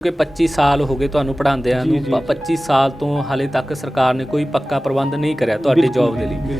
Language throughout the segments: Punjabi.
ਕਿ 25 ਸਾਲ ਹੋ ਗਏ ਤੁਹਾਨੂੰ ਪੜ੍ਹਾਉਂਦਿਆਂ ਨੂੰ ਜੀ, ਪ- ਜੀ। 25 ਸਾਲ ਤੋਂ ਹਾਲੇ ਤੱਕ ਸਰਕਾਰ ਨੇ ਕੋਈ ਪੱਕਾ ਪ੍ਰਬੰਧ ਨਹੀਂ ਕਰਿਆ ਤੁਹਾਡੀ ਜੌਬ ਦੇ ਲਈ।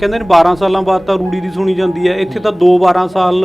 ਕਹਿੰਦੇ ਨੇ 12 ਸਾਲਾਂ ਬਾਅਦ ਤਾਂ ਰੂੜੀ ਦੀ ਸੁਣੀ ਜਾਂਦੀ ਹੈ ਇੱਥੇ ਤਾਂ 2 12 ਸਾਲ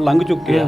ਲੰਘ ਚੁੱਕੇ ਆ।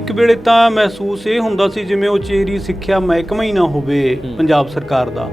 ਇੱਕ ਵੇਲੇ ਤਾਂ ਮਹਿਸੂਸ ਇਹ ਹੁੰਦਾ ਸੀ ਜਿਵੇਂ ਉਚੇਰੀ ਸਿੱਖਿਆ ਮਹਿਕਮਾ ਹੀ ਨਾ ਹੋਵੇ। ਪੰਜਾਬ ਸਰਕਾਰ ਦਾ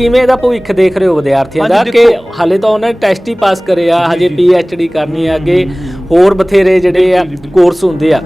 ਕਿਵੇਂ ਦਾ ਭਵਿੱਖ ਦੇਖ ਰਹੇ ਹੋ ਵਿਦਿਆਰਥੀਆਂ ਦਾ ਕਿ ਹਾਲੇ ਤਾਂ ਉਹਨਾਂ ਨੇ ਟੈਸਟ ਹੀ ਪਾਸ ਕਰੇ ਆ ਹਜੇ। ਪੀ ਐਚ ਡੀ ਕਰਨੀ ਆ ਅੱਗੇ। ਹੋਰ ਬਥੇਰੇ ਜਿਹੜੇ ਆ। ਕੋਰਸ ਹੁੰਦੇ ਆ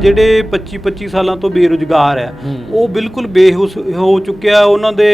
ਜਿਹੜੇ 25 25 ਸਾਲਾਂ ਤੋਂ ਬੇਰੁਜ਼ਗਾਰ ਹੈ ਹੂੰ। ਉਹ ਬਿਲਕੁਲ ਬੇਹੋਸ਼ ਹੋ ਚੁੱਕਿਆ ਉਹਨਾਂ ਦੇ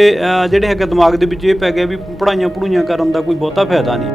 ਜਿਹੜੇ ਹੈਗੇ ਦਿਮਾਗ ਦੇ ਵਿੱਚ ਇਹ ਪੈ ਗਿਆ ਵੀ ਪੜ੍ਹਾਈਆਂ ਪੜੂਈਆਂ ਕਰਨ ਦਾ ਕੋਈ ਬਹੁਤਾ ਫਾਇਦਾ ਨਹੀਂ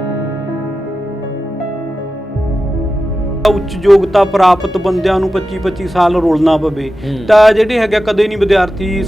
ਉੱਚ ਯੋਗਤਾ ਪ੍ਰਾਪਤ ਬੰਦਿਆਂ ਨੂੰ 25 25 ਸਾਲ ਰੋਲਣਾ ਪਵੇ। ਤਾਂ ਜਿਹੜੇ ਹੈਗੇ ਕਦੇ ਨਹੀਂ ਵਿਦਿਆਰਥੀ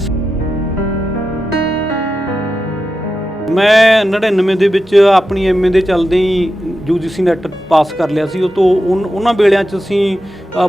ਮੈਂ 99 ਦੇ ਵਿੱਚ ਆਪਣੀ ਐਮਏ ਦੇ ਚੱਲਦੇ ਹੀ ਯੂਜੀਸੀ ਨੈਟ ਪਾਸ ਕਰ ਲਿਆ ਸੀ ਉਹ ਤੋਂ ਉਹਨਾਂ ਵੇਲਿਆਂ 'ਚ ਅਸੀਂ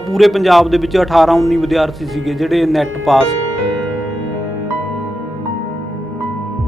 ਪੂਰੇ ਪੰਜਾਬ ਦੇ ਵਿੱਚ 18 19 ਵਿਦਿਆਰਥੀ ਸੀਗੇ ਜਿਹੜੇ ਨੈਟ ਪਾਸ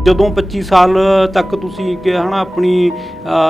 ਜਦੋਂ 25 ਸਾਲ ਤੱਕ ਤੁਸੀਂ ਕਿ ਹਨਾ ਆਪਣੀ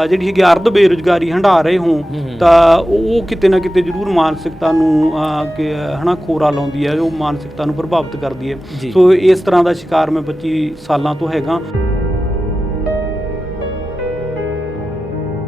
ਜਿਹੜੀ ਹੈਗੀ ਅਰਧ ਬੇਰੁਜ਼ਗਾਰੀ ਹੰਢਾ ਰਹੇ ਹੋ। ਤਾਂ ਉਹ ਕਿਤੇ ਨਾ ਕਿਤੇ ਜ਼ਰੂਰ ਮਾਨਸਿਕਤਾ ਨੂੰ ਕਿ ਹਨਾ ਖੋਰਾ ਲਾਉਂਦੀ ਹੈ ਉਹ ਮਾਨਸਿਕਤਾ ਨੂੰ ਪ੍ਰਭਾਵਿਤ ਕਰਦੀ ਹੈ। ਸੋ ਇਸ ਤਰ੍ਹਾਂ ਦਾ ਸ਼ਿਕਾਰ ਮੈਂ 25 ਸਾਲਾਂ ਤੋਂ ਹੈਗਾ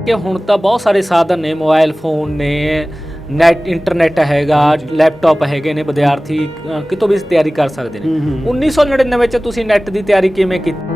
ਕਿ ਹੁਣ ਤਾਂ ਬਹੁਤ ਸਾਰੇ ਸਾਧਨ ਨੇ ਮੋਬਾਈਲ ਫੋਨ ਨੇ ਨੈਟ ਇੰਟਰਨੈਟ ਹੈਗਾ ਲੈਪਟਾਪ ਹੈਗੇ ਨੇ ਵਿਦਿਆਰਥੀ ਕਿਤੋਂ ਵੀ ਤਿਆਰੀ ਕਰ ਸਕਦੇ ਨੇ ਹੂੰ, ਹੂੰ। 1999 ਚ ਤੁਸੀਂ ਨੈਟ ਦੀ ਤਿਆਰੀ ਕਿਵੇਂ ਕੀਤੀ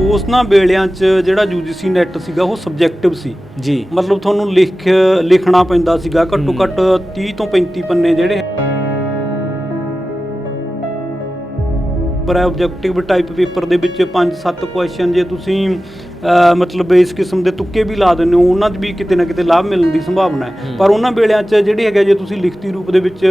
ਉਸ ਨਾ ਵੇਲਿਆਂ 'ਚ ਜਿਹੜਾ ਯੂਜੀਸੀ ਨੈਟ ਸੀਗਾ ਉਹ ਸਬਜੈਕਟਿਵ ਸੀ ਜੀ ਮਤਲਬ ਤੁਹਾਨੂੰ ਲਿਖ ਲਿਖਣਾ ਪੈਂਦਾ ਸੀਗਾ ਘੱਟੋ। ਘੱਟ 30 ਤੋਂ 35 ਪੰਨੇ ਜਿਹੜੇ ਪਰ ਆਬਜੈਕਟਿਵ ਟਾਈਪ ਪੇਪਰ ਦੇ ਵਿੱਚ 5-7 ਕੁਐਸਚਨ ਜੇ ਤੁਸੀਂ ਮਤਲਬ ਇਸ ਕਿਸਮ ਦੇ ਤੁੱਕੇ ਵੀ ਲਾ ਦਿੰਦੇ ਹੋ ਉਹਨਾਂ 'ਚ ਵੀ ਕਿਤੇ ਨਾ ਕਿਤੇ ਲਾਭ ਮਿਲਣ ਦੀ ਸੰਭਾਵਨਾ ਹੈ। ਹੂੰ। ਪਰ ਉਹਨਾਂ ਵੇਲਿਆਂ 'ਚ ਜਿਹੜੇ ਹੈਗੇ ਜੇ ਤੁਸੀਂ ਲਿਖਤੀ ਰੂਪ ਦੇ ਵਿੱਚ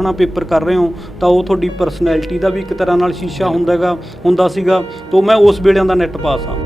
ਹਨਾ ਪੇਪਰ ਕਰ ਰਹੇ ਹੋ ਤਾਂ ਉਹ ਤੁਹਾਡੀ ਪਰਸਨੈਲਿਟੀ ਦਾ ਵੀ ਇੱਕ ਤਰ੍ਹਾਂ ਨਾਲ ਸ਼ੀਸ਼ਾ ਹੁੰਦਾਗਾ ਹੁੰਦਾ ਸੀਗਾ ਤੋਂ ਮੈਂ ਉਸ ਵੇਲਿਆਂ ਦਾ ਨੈਟ ਪਾਸ ਹਾਂ।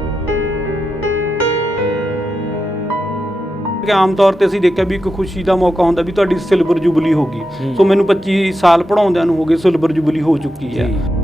ਕਿ ਆਮ ਤੌਰ ਤੇ ਅਸੀਂ ਦੇਖਿਆ ਵੀ ਇੱਕ ਖੁਸ਼ੀ ਦਾ ਮੌਕਾ ਹੁੰਦਾ ਵੀ ਤੁਹਾਡੀ ਸਿਲਵਰ ਜੁਬਲੀ ਹੂੰ। ਸੋ ਮੈਨੂੰ 25 ਸਾਲ ਪੜਾਉਂਦਿਆਂ ਨੂੰ ਹੋ ਗਏ ਸਿਲਵਰ ਜੁਬਲੀ ਹੋ ਚੁੱਕੀ ਹੈ।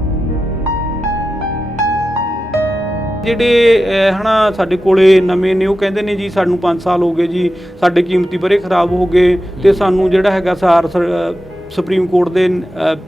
ਜਿਹੜੇ ਹਨਾ ਸਾਡੇ ਕੋਲੇ ਨਵੇਂ ਨੇ ਉਹ ਕਹਿੰਦੇ ਨੇ ਜੀ ਸਾਨੂੰ 5 ਸਾਲ ਹੋ ਗਏ ਜੀ ਸਾਡੇ ਕੀਮਤੀ ਬਰੇ ਖਰਾਬ ਹੋ ਗਏ ਤੇ ਸਾਨੂੰ ਜਿਹੜਾ ਹੈਗਾ ਸਾਰ ਸੁਪਰੀਮ ਕੋਰਟ ਦੇ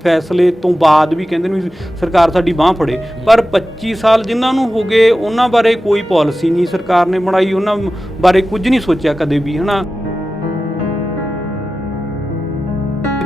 ਫੈਸਲੇ ਤੋਂ ਬਾਅਦ ਵੀ ਕਹਿੰਦੇ ਨੇ ਸਰਕਾਰ ਸਾਡੀ ਬਾਹ ਫੜੇ। ਪਰ 25 ਸਾਲ ਜਿਨ੍ਹਾਂ ਨੂੰ ਹੋ ਗਏ ਉਹਨਾਂ ਬਾਰੇ ਕੋਈ ਪਾਲਿਸੀ ਨਹੀਂ ਸਰਕਾਰ ਨੇ ਬਣਾਈ ਉਹਨਾਂ ਬਾਰੇ ਕੁਝ ਨਹੀਂ ਸੋਚਿਆ ਕਦੇ ਵੀ ਹਨਾ।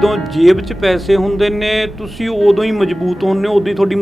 ਜਦੋਂ ਜੇਬ 'ਚ ਪੈਸੇ ਹੁੰਦੇ ਨੇ ਤੁਸੀਂ ਉਦੋਂ ਹੀ ਮਜ਼ਬੂਤ ਹੁੰਦੇ ਹੋ ਉਦੋਂ ਹੀ ਤੁਹਾਡੀ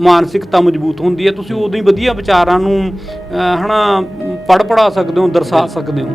ਮਾਨਸਿਕਤਾ ਮਜ਼ਬੂਤ ਹੁੰਦੀ ਹੈ ਤੁਸੀਂ ਉਦੋਂ ਹੀ ਵਧੀਆ ਵਿਚਾਰਾਂ ਨੂੰ ਹਨਾ ਪੜ ਪੜਾ ਸਕਦੇ ਹੋ ਦਰਸਾ ਸਕਦੇ ਹੋ।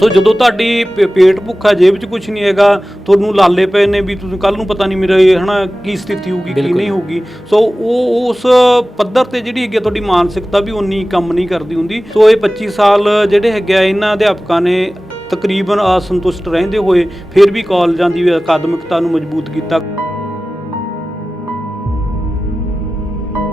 ਸੋ ਜਦੋਂ ਤੁਹਾਡੀ ਪੇਟ ਭੁੱਖਾ ਜੇਬ 'ਚ ਕੁਝ ਨਹੀਂ ਹੈਗਾ ਤੁਹਾਨੂੰ ਲਾਲੇ ਪਏ ਨੇ ਵੀ ਤੁਸੀਂ ਕੱਲ ਨੂੰ ਪਤਾ ਨਹੀਂ ਮੇਰੇ ਹਨਾ ਕੀ ਸਥਿਤੀ ਹੋਊਗੀ ਕੀ। ਨਹੀਂ ਹੋਊਗੀ। ਸੋ ਉਹ ਉਸ ਪੱਧਰ ਤੇ ਜਿਹੜੀ ਹੈਗੀ ਤੁਹਾਡੀ ਮਾਨਸਿਕਤਾ ਵੀ ਉਨੀ ਕੰਮ ਨਹੀਂ ਕਰਦੀ ਹੁੰਦੀ। ਸੋ ਇਹ 25 ਸਾਲ ਜਿਹੜੇ ਹੈਗੇ ਆ ਇਹਨਾਂ ਅਧਿਆਪਕਾਂ ਨੇ ਤਕਰੀਬਨ ਅਸੰਤੁਸ਼ਟ ਰਹਿੰਦੇ ਹੋਏ ਫਿਰ ਵੀ ਕਾਲਜਾਂ ਦੀ ਅਕਾਦਮਿਕਤਾ ਨੂੰ ਮਜ਼ਬੂਤ ਕੀਤਾ।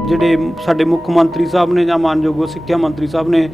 ਜਿਹੜੇ ਸਾਡੇ ਮੁੱਖ ਮੰਤਰੀ ਸਾਹਿਬ ਨੇ ਜਾਂ ਮਾਨਯੋਗ ਸਿੱਖਿਆ ਮੰਤਰੀ ਸਾਹਿਬ ਨੇ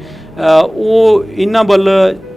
ਉਹ ਇਹਨਾਂ ਵੱਲ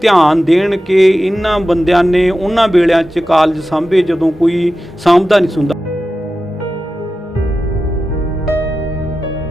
ਧਿਆਨ ਦੇਣ ਕਿ ਇਹਨਾਂ ਬੰਦਿਆਂ ਨੇ ਉਹਨਾਂ ਵੇਲਿਆਂ 'ਚ ਕਾਲਜ ਸਾਂਭੇ ਜਦੋਂ ਕੋਈ ਸਾਂਭਦਾ ਨਹੀਂ ਸੁਣਦਾ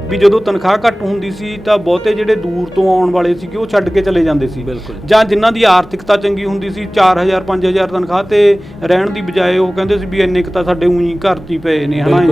ਵੀ ਜਦੋਂ ਤਨਖਾਹ ਘੱਟ ਹੁੰਦੀ ਸੀ ਤਾਂ ਬਹੁਤੇ ਜਿਹੜੇ ਦੂਰ ਤੋਂ ਆਉਣ ਵਾਲੇ ਸੀਗੇ ਉਹ ਛੱਡ ਕੇ ਚਲੇ ਜਾਂਦੇ ਸੀ। ਬਿਲਕੁਲ। ਜਾਂ ਜਿਨ੍ਹਾਂ ਦੀ ਆਰਥਿਕਤਾ ਚੰਗੀ ਹੁੰਦੀ ਸੀ 4000 5000 ਤਨਖਾਹ ਤੇ ਰਹਿਣ ਦੀ ਬਜਾਏ ਉਹ ਕਹਿੰਦੇ ਸੀ ਵੀ ਇੰਨੇ ਕੁ ਤਾਂ ਸਾਡੇ ਉਹੀ ਘਰ 'ਚ ਹੀ ਪਏ ਨੇ ਹਨਾ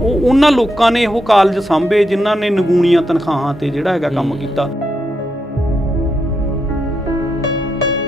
ਉਹ ਉਹਨਾਂ ਲੋਕਾਂ ਨੇ ਇਹੋ ਕਾਲਜ ਸਾਂਭੇ ਜਿਨ੍ਹਾਂ ਨੇ ਨਗੂਣੀਆਂ ਤਨਖਾਹਾਂ ਤੇ ਜਿਹੜਾ ਹੈਗਾ ਕੰਮ। ਕੀਤਾ।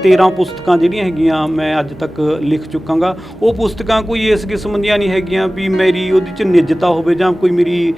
13 ਪੁਸਤਕਾਂ ਜਿਹੜੀਆਂ ਹੈਗੀਆਂ ਮੈਂ ਅੱਜ ਤੱਕ ਲਿਖ ਚੁੱਕਾਂਗਾ ਉਹ ਪੁਸਤਕਾਂ ਕੋਈ ਇਸ ਕਿਸਮ ਦੀਆਂ ਨਹੀਂ ਹੈਗੀਆਂ ਵੀ ਮੇਰੀ ਉਹਦੇ ਚ ਨਿੱਜਤਾ ਹੋਵੇ ਜਾਂ ਕੋਈ ਮੇਰੀ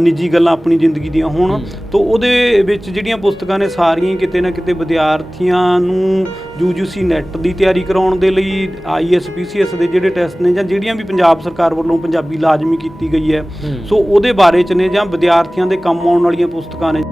ਨਿੱਜੀ ਗੱਲਾਂ ਆਪਣੀ ਜ਼ਿੰਦਗੀ ਦੀਆਂ ਹੋਣ। ਤੋਂ ਉਹਦੇ ਵਿੱਚ ਜਿਹੜੀਆਂ ਪੁਸਤਕਾਂ ਨੇ ਸਾਰੀਆਂ ਕਿਤੇ ਨਾ ਕਿਤੇ ਵਿਦਿਆਰਥੀਆਂ ਨੂੰ ਯੂਜੀਸੀ ਨੈਟ ਦੀ ਤਿਆਰੀ ਕਰਾਉਣ ਦੇ ਲਈ ਆਈਐਸ ਪੀਸੀਐਸ ਦੇ ਜਿਹੜੇ ਟੈਸਟ ਨੇ ਜਾਂ ਜਿਹੜੀਆਂ ਵੀ ਪੰਜਾਬ ਸਰਕਾਰ ਵੱਲੋਂ ਪੰਜਾਬੀ ਲਾਜ਼ਮੀ ਕੀਤੀ ਗਈ ਹੂੰ। ਸੋ ਉਹਦੇ ਬਾਰੇ ਚ ਨੇ ਜਾਂ ਵਿਦਿਆਰਥੀਆਂ ਦੇ ਕੰਮ ਆਉਣ ਵਾਲੀਆਂ ਪੁਸਤਕਾਂ ਨੇ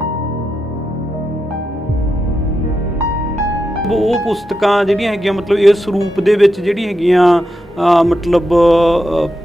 ਉਹ ਪੁਸਤਕਾਂ ਜਿਹੜੀਆਂ ਹੈਗੀਆਂ, ਮਤਲਬ ਇਸ ਰੂਪ ਦੇ ਵਿੱਚ ਜਿਹੜੀਆਂ ਹੈਗੀਆਂ ਮਤਲਬ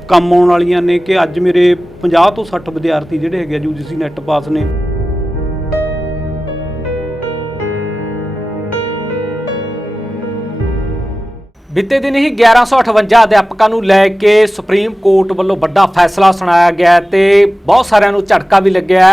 ਕੰਮ ਆਉਣ ਵਾਲੀਆਂ ਨੇ ਕਿ ਅੱਜ ਮੇਰੇ 50 ਤੋਂ 60 ਵਿਦਿਆਰਥੀ ਜਿਹੜੇ ਹੈਗੇ ਯੂਜੀਸੀ ਨੈਟ ਪਾਸ ਨੇ। ਬੀਤੇ ਦਿਨ ਹੀ 1158 ਅਧਿਆਪਕਾਂ ਨੂੰ ਲੈ ਕੇ ਸੁਪਰੀਮ ਕੋਰਟ ਵੱਲੋਂ ਵੱਡਾ ਫੈਸਲਾ ਸੁਣਾਇਆ ਗਿਆ ਹੈ ਤੇ ਬਹੁਤ ਸਾਰਿਆਂ ਨੂੰ ਝਟਕਾ ਵੀ ਲੱਗਿਆ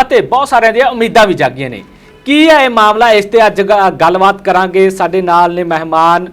ਅਤੇ ਬਹੁਤ ਸਾਰਿਆਂ ਦੀਆਂ ਉਮੀਦਾਂ ਵੀ ਜਾਗੀਆਂ ਨੇ। ਕੀ ਹੈ ਇਹ ਮਾਮਲਾ? ਇਸ ਤੇ ਅੱਜ ਗੱਲਬਾਤ ਕਰਾਂਗੇ। ਸਾਡੇ ਨਾਲ ਨੇ ਮਹਿਮਾਨ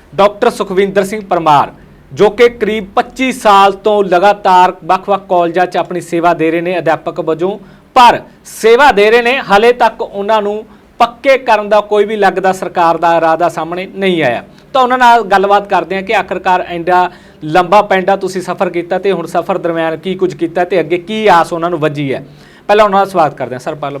ਡਾਕਟਰ ਸੁਖਵਿੰਦਰ ਸਿੰਘ ਪਰਮਾਰ, ਜੋ ਕਿ ਕਰੀਬ 25 ਸਾਲ ਤੋਂ ਲਗਾਤਾਰ ਵੱਖ-ਵੱਖ ਕਾਲਜਾਂ 'ਚ ਆਪਣੀ ਸੇਵਾ ਦੇ ਰਹੇ ਨੇ, ਅਧਿਆਪਕ ਵਜੋਂ। ਪਰ ਸੇਵਾ ਦੇ ਰਹੇ ਨੇ, ਹਲੇ ਤੱਕ ਉਹਨਾਂ ਨੂੰ ਪੱਕੇ ਕਰਨ ਦਾ ਕੋਈ ਵੀ ਲੱਗਦਾ ਸਰਕਾਰ ਦਾ ਇਰਾਦਾ ਸਾਹਮਣੇ ਨਹੀਂ ਆਇਆ। ਤਾਂ ਉਹਨਾਂ ਨਾਲ ਗੱਲਬਾਤ ਕਰਦੇ ਹਾਂ ਕਿ ਆਖਰਕਾਰ ਐਂਡਾ ਲੰਬਾ ਪੈਂਡਾ ਤੁਸੀਂ ਸਫ਼ਰ ਕੀਤਾ ਤੇ ਹੁਣ ਸਫ਼ਰ ਦਰਮਿਆਨ ਕੀ ਕੁਝ ਕੀਤਾ ਤੇ ਅੱਗੇ ਕੀ ਆਸ ਉਹਨਾਂ ਨੂੰ ਵੱਜੀ ਹੈ। ਪਹਿਲਾਂ ਉਹਨਾਂ ਦਾ ਸਵਾਗਤ ਕਰਦੇ ਹਾਂ। ਸਰ, ਪਹਿਲਾਂ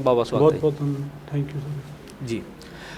ਬਹੁਤ ਬਹੁਤ ਸਵਾਗਤ ਬਹੁਤ ਬਹੁਤ ਥੈਂਕ ਯੂ ਸਰ ਜੀ।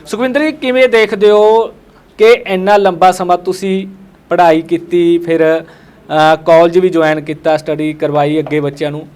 ਸੁਖਵਿੰਦਰ ਜੀ ਕਿਵੇਂ ਦੇਖਦੇ ਹੋ ਕਿ ਇੰਨਾ ਲੰਬਾ ਸਮਾਂ ਤੁਸੀਂ ਪੜ੍ਹਾਈ ਕੀਤੀ ਫਿਰ ਕਾਲਜ ਵੀ ਜੁਆਇਨ ਕੀਤਾ ਸਟੱਡੀ ਕਰਵਾਈ ਅੱਗੇ ਬੱਚਿਆਂ ਨੂੰ?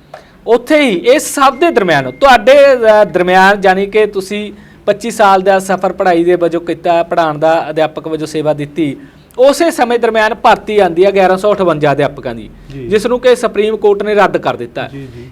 ਉੱਥੇ ਹੀ ਇਹ ਸਭ ਦੇ ਦਰਮਿਆਨ ਤੁਹਾਡੇ ਅ, ਦਰਮਿਆਨ ਯਾਨੀ ਕਿ ਤੁਸੀਂ 25 ਸਾਲ ਦਾ ਸਫ਼ਰ ਪੜ੍ਹਾਈ ਦੇ ਵਜੋਂ ਕੀਤਾ ਪੜ੍ਹਾਉਣ ਦਾ ਅਧਿਆਪਕ ਵਜੋਂ ਸੇਵਾ ਦਿੱਤੀ ਉਸੇ ਸਮੇਂ ਦਰਮਿਆਨ ਭਰਤੀ ਆਂਦੀ ਹੈ 1158 ਅਧਿਆਪਕਾਂ ਦੀ। ਜਿਸ ਨੂੰ ਕਿ ਸੁਪਰੀਮ ਕੋਰਟ ਨੇ ਰੱਦ ਕਰ ਦਿੱਤਾ।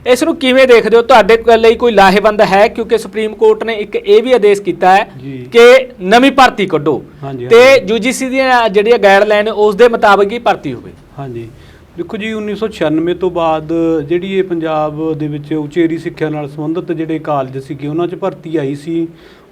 ਇਸ ਨੂੰ ਕਿਵੇਂ ਦੇਖਦੇ ਹੋ ਤੁਹਾਡੇ ਲਈ ਕੋਈ ਲਾਹੇਵੰਦ ਹੈ ਕਿਉਂਕਿ ਸੁਪਰੀਮ ਕੋਰਟ ਨੇ ਇੱਕ ਇਹ ਵੀ ਆਦੇਸ਼ ਕੀਤਾ ਹੈ। ਕਿ ਨਵੀਂ ਭਰਤੀ ਕੱਢੋ ਤੇ। ਯੂਜੀਸੀ ਦੀਆਂ ਜਿਹੜੀਆਂ ਗਾਈਡਲਾਈਨ ਉਸ ਦੇ ਮੁਤਾਬਕ ਹੀ ਭਰਤੀ ਹੋਵੇ ਹਾਂਜੀ ਦੇਖੋ ਜੀ 1996 ਤੋਂ ਬਾਅਦ ਜਿਹੜੀ ਇਹ ਪੰਜਾਬ ਦੇ ਵਿੱਚ ਉਚੇਰੀ ਸਿੱਖਿਆ ਨਾਲ ਸੰਬੰਧਿਤ ਜਿਹੜੇ ਕਾਲਜ ਸੀਗੇ ਉਹਨਾਂ 'ਚ ਭਰਤੀ ਆਈ ਸੀ।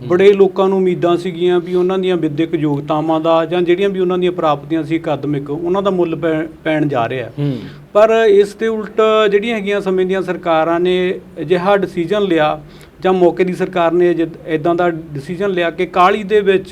ਬੜੇ ਲੋਕਾਂ ਨੂੰ ਉਮੀਦਾਂ ਸੀਗੀਆਂ ਵੀ ਉਹਨਾਂ ਦੀਆਂ ਵਿਦਿਅਕ ਯੋਗਤਾਵਾਂ ਦਾ ਜਾਂ ਜਿਹੜੀਆਂ ਵੀ ਉਹਨਾਂ ਦੀਆਂ ਪ੍ਰਾਪਤੀਆਂ ਸੀ ਅਕਾਦਮਿਕ ਉਹਨਾਂ ਦਾ ਮੁੱਲ ਪੈਣ ਜਾ ਰਿਹਾ। ਪਰ ਇਸ ਦੇ ਉਲਟ ਜਿਹੜੀਆਂ ਹੈਗੀਆਂ ਸਮੇਂ ਦੀਆਂ ਸਰਕਾਰਾਂ ਨੇ ਅਜਿਹਾ ਡਿਸੀਜਨ ਲਿਆ ਜਾਂ ਮੌਕੇ ਦੀ ਸਰਕਾਰ ਨੇ ਇਦਾਂ ਦਾ ਡਿਸੀਜਨ ਲਿਆ ਕਿ ਕਾਲੀ ਦੇ ਵਿੱਚ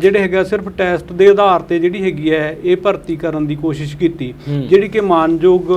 ਜਿਹੜੇ ਹੈਗਾ ਸਿਰਫ ਟੈਸਟ ਦੇ ਆਧਾਰ ਤੇ ਜਿਹੜੀ ਹੈਗੀ ਹੈ ਇਹ ਭਰਤੀ ਕਰਨ ਦੀ ਕੋਸ਼ਿਸ਼ ਕੀਤੀ। ਜਿਹੜੀ ਕਿ ਮਾਨਯੋਗ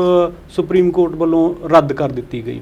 ਸੁਪਰੀਮ ਕੋਰਟ ਵੱਲੋਂ ਰੱਦ ਕਰ ਦਿੱਤੀ ਗਈ।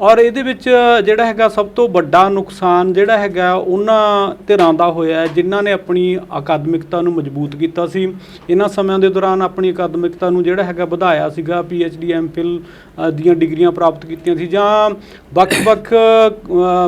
ਔਰ ਇਹਦੇ ਵਿੱਚ ਜਿਹੜਾ ਹੈਗਾ ਸਭ ਤੋਂ ਵੱਡਾ ਨੁਕਸਾਨ ਜਿਹੜਾ ਹੈਗਾ ਉਹਨਾਂ ਧਿਰਾਂ ਦਾ ਹੋਇਆ ਹੈ, ਜਿਨ੍ਹਾਂ ਨੇ ਆਪਣੀ ਅਕਾਦਮਿਕਤਾ ਨੂੰ ਮਜ਼ਬੂਤ ਕੀਤਾ ਸੀ। ਇਹਨਾਂ ਸਮਿਆਂ ਦੇ ਦੌਰਾਨ ਆਪਣੀ ਅਕਾਦਮਿਕਤਾ ਨੂੰ ਜਿਹੜਾ ਹੈਗਾ ਵਧਾਇਆ ਸੀਗਾ ਡੀ ਐਮਫਿਲ ਦੀਆਂ ਡਿਗਰੀਆਂ ਪ੍ਰਾਪਤ ਕੀਤੀਆਂ ਸੀ ਜਾਂ ਵੱਖ-ਵੱਖ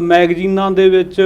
ਮੈਗਜ਼ੀਨਾਂ ਦੇ ਵਿੱਚ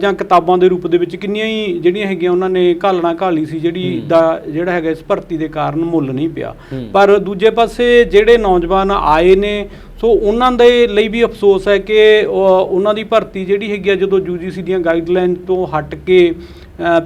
ਜਾਂ ਕਿਤਾਬਾਂ ਦੇ ਰੂਪ ਦੇ ਵਿੱਚ ਕਿੰਨੀਆਂ ਹੀ ਜਿਹੜੀਆਂ ਹੈਗੀਆਂ ਉਹਨਾਂ ਨੇ ਘਾਲਣਾ ਘਾਲੀ ਸੀ ਜਿਹੜੀ ਦਾ ਜਿਹੜਾ ਹੈਗਾ ਇਸ ਭਰਤੀ ਦੇ ਕਾਰਨ ਮੁੱਲ ਨਹੀਂ ਪਿਆ। ਪਰ ਦੂਜੇ ਪਾਸੇ ਜਿਹੜੇ ਨੌਜਵਾਨ ਆਏ ਨੇ ਸੋ ਉਹਨਾਂ ਦੇ ਲਈ ਵੀ ਅਫਸੋਸ ਹੈ ਕਿ ਉਹ- ਉਹਨਾਂ ਦੀ ਭਰਤੀ ਜਿਹੜੀ ਹੈਗੀ ਆ ਜਦੋਂ ਯੂਜੀਸੀ ਦੀਆਂ ਗਾਈਡਲਾਈਨ ਤੋਂ ਹਟ ਕੇ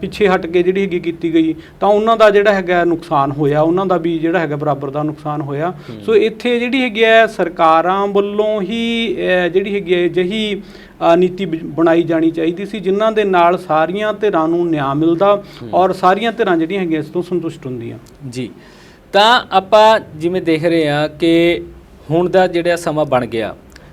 ਪਿੱਛੇ ਹਟ ਕੇ ਜਿਹੜੀ ਹੈਗੀ ਕੀਤੀ ਗਈ ਤਾਂ ਉਹਨਾਂ ਦਾ ਜਿਹੜਾ ਹੈਗਾ ਨੁਕਸਾਨ ਹੋਇਆ ਉਹਨਾਂ ਦਾ ਵੀ ਜਿਹੜਾ ਹੈਗਾ ਬਰਾਬਰ ਦਾ ਨੁਕਸਾਨ ਹੋਇਆ। ਸੋ ਇੱਥੇ ਜਿਹੜੀ ਹੈਗੀ ਹੈ ਸਰਕਾਰਾਂ ਵੱਲੋਂ ਹੀ ਜਿਹੜੀ ਹੈਗੀ ਹੈ ਜਹੀ ਨੀਤੀ ਬਣਾਈ ਜਾਣੀ ਚਾਹੀਦੀ ਸੀ ਜਿਨ੍ਹਾਂ ਦੇ ਨਾਲ ਸਾਰੀਆਂ ਧਿਰਾਂ ਨੂੰ ਨਿਆਂ ਮਿਲਦਾ ਔਰ ਸਾਰੀਆਂ ਧਿਰਾਂ ਜਿਹੜੀਆਂ ਹੈਗੀਆਂ ਇਸ ਤੋਂ ਸੰਤੁਸ਼ਟ ਹੁੰਦੀਆਂ। ਜੀ। ਤਾਂ ਆਪਾਂ ਜਿਵੇਂ ਦੇਖ ਰਹੇ ਹਾਂ ਕਿ ਹੁਣ ਦਾ ਜਿਹੜਾ ਸਮਾਂ ਬਣ ਗਿਆ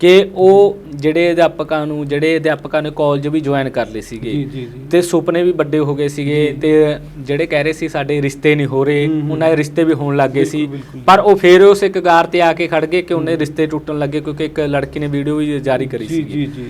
ਕਿ ਉਹ ਜਿਹੜੇ ਅਧਿਆਪਕਾਂ ਨੂੰ ਜਿਹੜੇ ਅਧਿਆਪਕਾਂ ਨੇ ਕਾਲਜ ਵੀ ਜੁਆਇਨ ਕਰ ਲਏ ਸੀਗੇ ਜੀ ਜੀ ਜੀ। ਤੇ ਸੁਪਨੇ ਵੀ ਵੱਡੇ ਹੋ ਗਏ ਸੀਗੇ ਤੇ ਜਿਹੜੇ ਕਹਿ ਰਹੇ ਸੀ ਸਾਡੇ ਰਿਸ਼ਤੇ ਨਹੀਂ ਹੋ ਰਹੇ। ਉਹਨਾਂ ਦੇ ਰਿਸ਼ਤੇ ਵੀ ਹੋਣ ਲੱਗੇ ਸੀ। ਪਰ ਉਹ ਫੇਰ ਉਸ ਇੱਕ ਗਾਰ ਤੇ ਆ ਕੇ ਖੜ ਗਏ ਕਿ ਉਹਨੇ ਰਿਸ਼ਤੇ ਟੁੱਟਣ ਲੱਗੇ ਕਿਉਂਕਿ ਇੱਕ ਲੜਕੀ ਨੇ ਵੀਡੀਓ ਵੀ ਜਾਰੀ ਕਰੀ ਜੀ ਸੀ ਜੀ ਜੀ।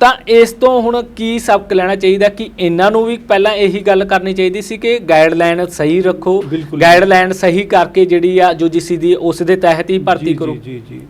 ਤਾਂ ਇਸ ਤੋਂ ਹੁਣ ਕੀ ਸਬਕ ਲੈਣਾ ਚਾਹੀਦਾ ਕਿ ਇਹਨਾਂ ਨੂੰ ਵੀ ਪਹਿਲਾਂ ਇਹੀ ਗੱਲ ਕਰਨੀ ਚਾਹੀਦੀ ਸੀ ਕਿ ਗਾਈਡਲਾਈਨ ਸਹੀ ਰੱਖੋ। ਗਾਈਡਲਾਈਨ ਸਹੀ ਕਰਕੇ ਜਿਹੜੀ ਆ ਯੂਜੀਸੀ ਦੀ ਉਸ ਦੇ ਤਹਿਤ ਹੀ ਭਰਤੀ ਜੀ, ਕਰੋ। ਜੀ ਜੀ ਜੀ।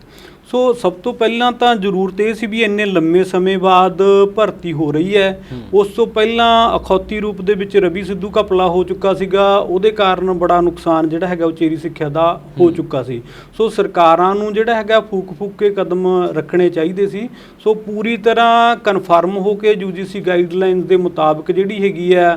ਸੋ ਸਭ ਤੋਂ ਪਹਿਲਾਂ ਤਾਂ ਜ਼ਰੂਰਤ ਇਹ ਸੀ ਵੀ ਇੰਨੇ ਲੰਮੇ ਸਮੇਂ ਬਾਅਦ ਭਰਤੀ ਹੋ ਰਹੀ ਹੈ। ਉਸ ਤੋਂ ਪਹਿਲਾਂ ਅਖੌਤੀ ਰੂਪ ਦੇ ਵਿੱਚ ਰਵੀ ਸਿੱਧੂ ਘਪਲਾ ਹੋ ਚੁੱਕਾ ਸੀਗਾ। ਉਹਦੇ ਕਾਰਨ ਬੜਾ ਨੁਕਸਾਨ ਜਿਹੜਾ ਹੈਗਾ ਉਚੇਰੀ ਸਿੱਖਿਆ ਦਾ ਹੋ ਚੁੱਕਾ ਸੀ। ਸੋ ਸਰਕਾਰਾਂ ਨੂੰ ਜਿਹੜਾ ਹੈਗਾ ਫੂਕ ਫੂਕ ਕੇ ਕਦਮ ਰੱਖਣੇ ਚਾਹੀਦੇ ਸੀ। ਸੋ ਪੂਰੀ ਤਰ੍ਹਾਂ ਕਨਫਰਮ ਹੋ ਕੇ ਯੂਜੀਸੀ ਗਾਈਡਲਾਈਨਸ ਦੇ ਮੁਤਾਬਕ ਜਿਹੜੀ ਹੈਗੀ ਅ,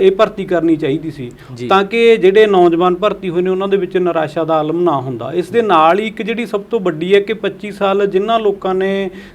ਇਹ ਭਰਤੀ ਕਰਨੀ ਚਾਹੀਦੀ ਸੀ। ਤਾਂ ਕਿ ਜਿਹੜੇ ਨੌਜਵਾਨ ਭਰਤੀ ਹੋਏ ਨੇ ਉਹਨਾਂ ਦੇ ਵਿੱਚ ਨਿਰਾਸ਼ਾ ਦਾ ਆਲਮ ਨਾ ਹੁੰਦਾ। ਇਸ ਦੇ ਨਾਲ ਹੀ ਇੱਕ ਜਿਹੜੀ ਸਭ ਤੋਂ ਵੱਡੀ ਹੈ ਕਿ 25 ਸਾਲ ਜਿਨ੍ਹਾਂ ਲੋਕਾਂ ਨੇ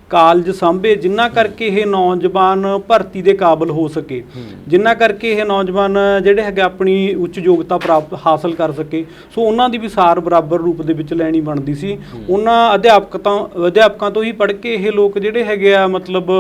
ਕਾਲਜ ਸਾਂਭੇ ਜਿਨ੍ਹਾਂ ਕਰਕੇ ਇਹ ਨੌਜਵਾਨ ਭਰਤੀ ਦੇ ਕਾਬਿਲ ਹੋ ਸਕੇ ਜਿਨ੍ਹਾਂ ਕਰਕੇ ਇਹ ਨੌਜਵਾਨ ਜਿਹੜੇ ਹੈਗੇ ਆਪਣੀ ਉੱਚ ਯੋਗਤਾ ਪ੍ਰਾਪਤ ਹਾਸਲ ਕਰ ਸਕੇ ਸੋ ਉਹਨਾਂ ਦੀ ਵੀ ਸਾਰ ਬਰਾਬਰ ਰੂਪ ਦੇ ਵਿੱਚ ਲੈਣੀ ਬਣਦੀ ਸੀ। ਉਹਨਾਂ ਅਧਿਆਪਕਾਂ ਅਧਿਆਪਕਾਂ ਤੋਂ ਹੀ ਪੜ੍ਹ ਕੇ ਇਹ ਲੋਕ ਜਿਹੜੇ ਹੈਗੇ ਆ ਮਤਲਬ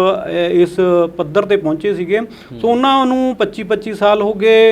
ਇਸ ਪੱਧਰ ਤੇ ਪਹੁੰਚੇ ਸੀਗੇ। ਸੋ ਉਹਨਾਂ ਨੂੰ 25 25 ਸਾਲ ਹੋ ਗਏ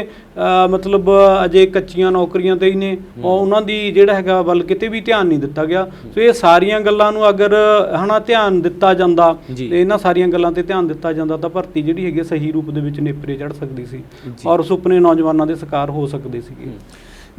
ਮਤਲਬ ਅਜੇ ਕੱਚੀਆਂ ਨੌਕਰੀਆਂ ਤੇ ਹੀ ਨੇ। ਉਹ ਉਹਨਾਂ ਦੀ ਜਿਹੜਾ ਹੈਗਾ ਵੱਲ ਕਿਤੇ ਵੀ ਧਿਆਨ ਨਹੀਂ ਦਿੱਤਾ ਗਿਆ। ਸੋ ਇਹ ਸਾਰੀਆਂ ਗੱਲਾਂ ਨੂੰ ਅਗਰ ਹਨਾ ਧਿਆਨ ਦਿੱਤਾ ਜਾਂਦਾ। ਤੇ ਇਹਨਾਂ ਸਾਰੀਆਂ ਗੱਲਾਂ ਤੇ ਧਿਆਨ ਦਿੱਤਾ ਜਾਂਦਾ ਤਾਂ ਭਰਤੀ ਜਿਹੜੀ ਹੈਗੀ ਸਹੀ ਰੂਪ ਦੇ ਵਿੱਚ ਨੇਪਰੇ ਚੜ ਸਕਦੀ ਸੀ। ਔਰ ਸੁਪਨੇ ਨੌਜਵਾਨਾਂ ਦੇ ਸ਼ਿਕਾਰ ਹੋ ਸਕਦੇ ਸੀਗੇ।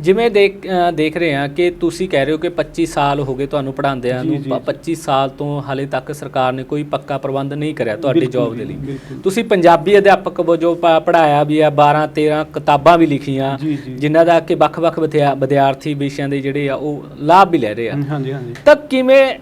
ਜਿਵੇਂ ਦੇਖ ਅ, ਦੇਖ ਰਹੇ ਹਾਂ ਕਿ ਤੁਸੀਂ ਕਹਿ ਰਹੇ ਹੋ ਕਿ 25 ਸਾਲ ਹੋ ਗਏ ਤੁਹਾਨੂੰ ਪੜ੍ਹਾਉਂਦਿਆਂ ਜੀ, ਨੂੰ। ਜੀ, ਪ- 25 ਸਾਲ ਤੋਂ ਹਾਲੇ ਤੱਕ ਸਰਕਾਰ ਨੇ ਕੋਈ ਪੱਕਾ ਪ੍ਰਬੰਧ ਨਹੀਂ ਕਰਿਆ ਤੁਹਾਡੀ ਬਿਲਕੁਲ ਜੌਬ ਦੇ ਜੀ, ਲਈ। ਬਿਲਕੁਲ। ਤੁਸੀਂ ਪੰਜਾਬੀ ਅਧਿਆਪਕ ਵਜੋਂ ਪ- ਪੜ੍ਹਾਇਆ ਵੀ ਆ 12 13 ਕਿਤਾਬਾਂ ਵੀ ਲਿਖੀਆਂ ਜੀ, ਜੀ। ਜਿਨ੍ਹਾਂ ਦਾ ਕਿ ਵੱਖ-ਵੱਖ ਵਿਦਿਆ- ਵਿਦਿਆਰਥੀ ਵਿਸ਼ਿਆਂ ਦੇ ਜਿਹੜੇ ਆ ਉਹ ਲਾਭ ਵੀ ਲੈ ਰਹੇ ਆ। ਹਾਂਜੀ ਹਾਂਜੀ ਤਾਂ ਕਿਵੇਂ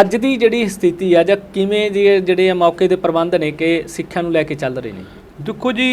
ਅੱਜ ਦੀ ਜਿਹੜੀ ਸਥਿਤੀ ਆ ਜਾਂ ਕਿਵੇਂ ਇਹ ਜਿਹੜੇ ਆ ਮੌਕੇ ਦੇ ਪ੍ਰਬੰਧ ਨੇ ਕਿ ਸਿੱਖਿਆ ਨੂੰ ਲੈ ਕੇ ਚੱਲ ਰਹੇ ਨੇ? ਦੇਖੋ ਜੀ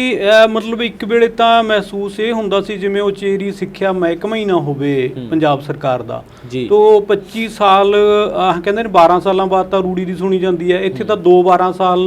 ਮਤਲਬ ਇੱਕ ਵੇਲੇ ਤਾਂ ਮਹਿਸੂਸ ਇਹ ਹੁੰਦਾ ਸੀ ਜਿਵੇਂ ਉਚੇਰੀ ਸਿੱਖਿਆ ਮਹਿਕਮਾ ਹੀ ਨਾ ਹੋਵੇ ਪੰਜਾਬ ਸਰਕਾਰ ਦਾ। ਤੋ 25 ਸਾਲ ਆਹ ਕਹਿੰਦੇ ਨੇ 12 ਸਾਲਾਂ ਬਾਅਦ ਤਾਂ ਰੂੜੀ ਦੀ ਸੁਣੀ ਜਾਂਦੀ ਹੈ। ਇੱਥੇ ਤਾਂ 2 12 ਸਾਲ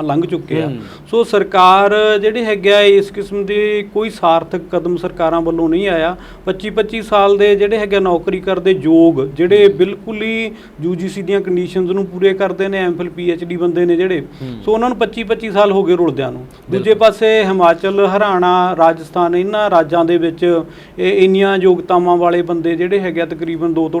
ਲੰਘ ਚੁੱਕੇ ਆ। ਸੋ ਸਰਕਾਰ ਜਿਹੜੇ ਹੈਗੇ ਇਸ ਕਿਸਮ ਦੇ ਕੋਈ ਸਾਰਥਕ ਕਦਮ ਸਰਕਾਰਾਂ ਵੱਲੋਂ ਨਹੀਂ ਆਇਆ। 25 25 ਸਾਲ ਦੇ ਜਿਹੜੇ ਹੈਗੇ ਨੌਕਰੀ ਕਰਦੇ ਯੋਗ ਜਿਹੜੇ ਬਿਲਕੁਲ ਹੀ ਯੂਜੀਸੀ ਦੀਆਂ ਕੰਡੀਸ਼ਨਸ ਨੂੰ ਪੂਰੇ ਕਰਦੇ ਨੇ ਐਮਫਿਲ ਪੀਐਚਡੀ ਬੰਦੇ ਨੇ ਜਿਹੜੇ। ਸੋ ਉਹਨਾਂ ਨੂੰ 25 25 ਸਾਲ ਹੋ ਗਏ ਰੁਲਦਿਆਂ ਨੂੰ। ਦੂਜੇ ਪਾਸੇ ਹਿਮਾਚਲ ਹਰਿਆਣਾ ਰਾਜਸਥਾਨ ਇਹਨਾਂ ਰਾਜਾਂ ਦੇ ਵਿੱਚ ਇਹ ਇੰਨੀਆਂ ਯੋਗਤਾਵਾਂ ਵਾਲੇ ਬੰਦੇ ਜਿਹੜੇ ਹੈਗੇ ਆ ਤਕਰੀਬਨ 2 ਤੋਂ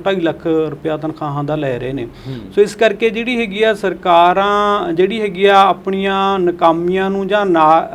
2.5 ਲੱਖ ਰੁਪਇਆ ਤਨਖਾਹਾਂ ਦਾ ਲੈ ਰਹੇ ਨੇ। ਸੋ ਇਸ ਕਰਕੇ ਜਿਹੜੀ ਹੈਗੀ ਆ ਸਰਕਾਰਾਂ ਜਿਹੜੀ ਹੈਗੀ ਆ ਆਪਣੀਆਂ ਨਕਾਮੀਆਂ ਨੂੰ ਜਾਂ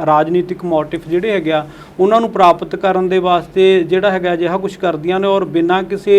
ਰਾਜਨੀਤਿਕ ਮੋਟਿਵ ਜਿਹੜੇ ਹੈਗੇ ਆ ਉਹਨਾਂ ਨੂੰ ਪ੍ਰਾਪਤ ਕਰਨ ਦੇ ਵਾਸਤੇ ਜਿਹੜਾ ਹੈਗਾ ਅਜਿਹਾ ਕੁਝ ਕਰਦੀਆਂ ਨੇ ਔਰ ਬਿਨਾਂ ਕਿਸੇ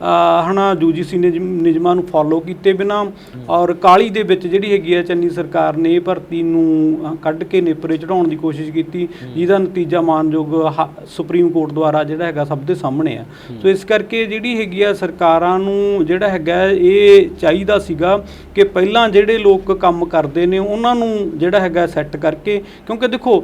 ਹਨਾ ਯੂਜੀਸੀ ਨਿਯਮਾਂ ਨੂੰ ਫੋਲੋ ਕੀਤੇ ਬਿਨਾ ਔਰ ਕਾਲੀ ਦੇ ਵਿੱਚ ਜਿਹੜੀ ਹੈਗੀ ਆ ਚੰਨੀ ਸਰਕਾਰ ਨੇ ਇਹ ਭਰਤੀ ਨੂੰ ਕੱਢ ਕੇ ਨੇਪਰੇ ਚੜਾਉਣ ਦੀ ਕੋਸ਼ਿਸ਼ ਕੀਤੀ ਜਿਹਦਾ ਨਤੀਜਾ ਮਾਨਯੋਗ ਹ- ਸੁਪਰੀਮ ਕੋਰਟ ਦੁਆਰਾ ਜਿਹੜਾ ਹੈਗਾ ਸਭ ਦੇ ਸਾਹਮਣੇ ਆ। ਸੋ ਇਸ ਕਰਕੇ ਜਿਹੜੀ ਹੈਗੀ ਆ ਸਰਕਾਰਾਂ ਨੂੰ ਜਿਹੜਾ ਹੈਗਾ ਇਹ ਚਾਹੀਦਾ ਸੀਗਾ ਕਿ ਪਹਿਲਾਂ ਜਿਹੜੇ ਲੋਕ ਕੰਮ ਕਰਦੇ ਨੇ ਉਹਨਾਂ ਨੂੰ ਜਿਹੜਾ ਹੈਗਾ ਸੈੱਟ ਕਰਕੇ ਕਿਉਂਕਿ ਦੇਖੋ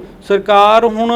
ਸਰਕਾਰ ਹੁਣ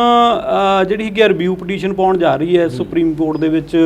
ਜਿਹੜੀ ਹੈਗੀ ਆ ਰਿਵਿਊ ਪਟੀਸ਼ਨ ਪਾਉਣ ਜਾ ਰਹੀ ਹੈ ਸੁਪਰੀਮ ਕੋਰਟ ਦੇ ਵਿੱਚ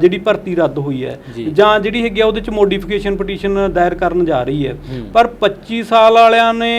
ਜਿਹੜੀ ਭਰਤੀ ਰੱਦ ਹੋਈ ਹੈ ਜੀ। ਜਿਹੜੀ ਹੈਗੀ ਆ ਉਹਦੇ ਚ ਮੋਡੀਫਿਕੇਸ਼ਨ ਪਟੀਸ਼ਨ ਦਾਇਰ ਕਰਨ ਜਾ ਰਹੀ ਹੈ। ਪਰ 25 ਸਾਲ ਵਾਲਿਆਂ ਨੇ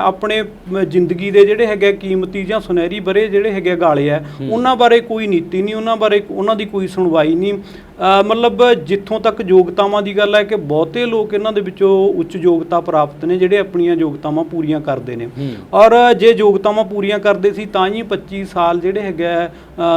ਆਪਣੇ ਜ਼ਿੰਦਗੀ ਦੇ ਜਿਹੜੇ ਹੈਗੇ ਕੀਮਤੀ ਜਾਂ ਸੁਨਹਿਰੀ ਬਰੇ ਜਿਹੜੇ ਹੈਗੇ ਗਾਲੇ ਆ ਉਹਨਾਂ ਬਾਰੇ ਕੋਈ ਨੀਤੀ ਨਹੀਂ ਉਹਨਾਂ ਬਾਰੇ ਉਹਨਾਂ ਦੀ ਕੋਈ ਸੁਣਵਾਈ ਨਹੀਂ ਮਤਲਬ ਜਿੱਥੋਂ ਤੱਕ ਯੋਗਤਾਵਾਂ ਦੀ ਗੱਲ ਹੈ ਕਿ ਬਹੁਤੇ ਲੋਕ ਇਹਨਾਂ ਦੇ ਵਿੱਚੋਂ ਉੱਚ ਯੋਗਤਾ ਪ੍ਰਾਪਤ ਨੇ ਜਿਹੜੇ ਆਪਣੀਆਂ ਯੋਗਤਾਵਾਂ ਪੂਰੀਆਂ ਕਰਦੇ ਨੇ। ਔਰ ਜੇ ਯੋਗਤਾਵਾਂ ਪੂਰੀਆਂ ਕਰਦੇ ਸੀ ਤਾਂ ਹੀ 25 ਸਾਲ ਜਿਹੜੇ ਹੈਗੇ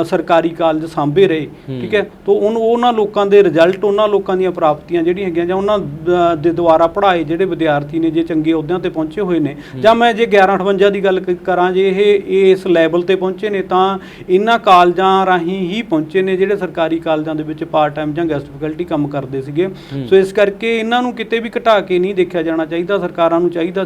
ਸਰਕਾਰੀ ਕਾਲਜ ਸਾਂਭੇ ਰਹੇ ਠੀਕ ਹੈ? ਤੋਂ ਉਹਨ ਉਹਨਾਂ ਲੋਕਾਂ ਦੇ ਰਿਜ਼ਲਟ ਉਹਨਾਂ ਲੋਕਾਂ ਦੀਆਂ ਪ੍ਰਾਪਤੀਆਂ ਜਿਹੜੀਆਂ ਹੈਗੀਆਂ ਜਾਂ ਉਹਨਾਂ ਦ- ਦੁਆਰਾ ਪੜ੍ਹਾਏ ਜਿਹੜੇ ਵਿਦਿਆਰਥੀ ਨੇ ਜੇ ਚੰਗੇ ਅਹੁਦਿਆਂ ਤੇ ਪਹੁੰਚੇ ਹੋਏ ਨੇ ਜਾਂ ਮੈਂ ਜੇ 1158 ਦੀ ਗੱਲ ਕਰਾਂ ਜੇ ਇਹ ਇਸ ਲੈਵਲ ਤੇ ਪਹੁੰਚੇ ਨੇ ਤਾਂ ਇਹਨਾਂ ਕਾਲਜਾਂ ਰਾਹੀਂ ਹੀ ਪਹੁੰਚੇ ਨੇ ਜਿਹੜੇ ਸਰਕਾਰੀ ਕਾਲਜਾਂ ਦੇ ਵਿੱਚ ਪਾਰਟ ਟਾਈਮ ਜਾਂ ਗੈਸਟ ਫੈਕਲਟੀ ਕੰਮ ਕਰਦੇ ਸੀਗੇ। ਸੋ ਇਸ ਕਰਕੇ ਇਹਨਾਂ ਨੂੰ ਕਿਤੇ ਵੀ ਘਟਾ ਕੇ ਨਹੀਂ ਦੇਖਿਆ ਜਾਣਾ ਚਾਹੀਦਾ। ਸਰਕਾਰਾਂ ਨੂੰ ਚਾਹੀਦਾ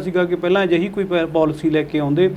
ਸੀਗਾ ਕਿ ਪਹਿਲਾਂ ਅਜਿਹੀ ਕੋਈ ਪਾਲਿਸੀ ਲੈ ਕੇ ਆਉਂਦੇ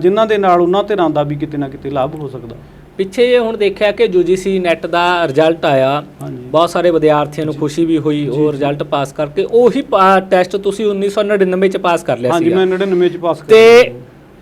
ਜਿਨ੍ਹਾਂ ਦੇ ਨਾਲ ਉਹਨਾਂ ਧਿਰਾਂ ਦਾ ਵੀ ਕਿਤੇ ਨਾ ਕਿਤੇ ਲਾਭ ਹੋ ਸਕਦਾ। ਪਿੱਛੇ ਜੇ ਹੁਣ ਦੇਖਿਆ ਕਿ UGC ਨੈਟ ਦਾ ਰਿਜ਼ਲਟ ਆਇਆ। ਹਾਂਜੀ। ਬਹੁਤ ਸਾਰੇ ਵਿਦਿਆਰਥੀਆਂ ਨੂੰ ਖੁਸ਼ੀ ਵੀ ਹੋਈ ਉਹ ਰਿਜ਼ਲਟ ਪਾਸ ਕਰਕੇ ਉਹੀ ਟੈਸਟ ਤੁਸੀਂ 1999 ਚ ਪਾਸ ਕਰ ਲਿਆ ਹਾਂਜੀ ਸੀਗਾ। ਮੈਂ 99 ਚ ਪਾਸ ਕਰ ਤੇ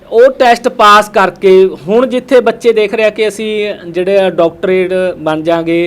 ਉਹ ਟੈਸਟ ਪਾਸ ਕਰਕੇ ਹੁਣ ਜਿੱਥੇ ਬੱਚੇ ਦੇਖ ਰਿਹਾ ਕਿ ਅਸੀਂ ਜਿਹੜੇ ਡਾਕਟਰੇਟ ਬਣ ਜਾਾਂਗੇ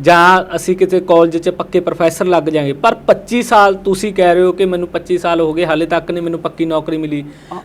ਜਾਂ ਅਸੀਂ ਕਿਤੇ ਕਾਲਜ 'ਚ ਪੱਕੇ ਪ੍ਰੋਫੈਸਰ ਲੱਗ ਜਾਾਂਗੇ ਪਰ 25 ਸਾਲ ਤੁਸੀਂ ਕਹਿ ਰਹੇ ਹੋ ਕਿ ਮੈਨੂੰ 25 ਸਾਲ ਹੋ ਗਏ ਹਾਲੇ ਤੱਕ ਨਹੀਂ ਮੈਨੂੰ ਪੱਕੀ ਨੌਕਰੀ ਮਿਲੀ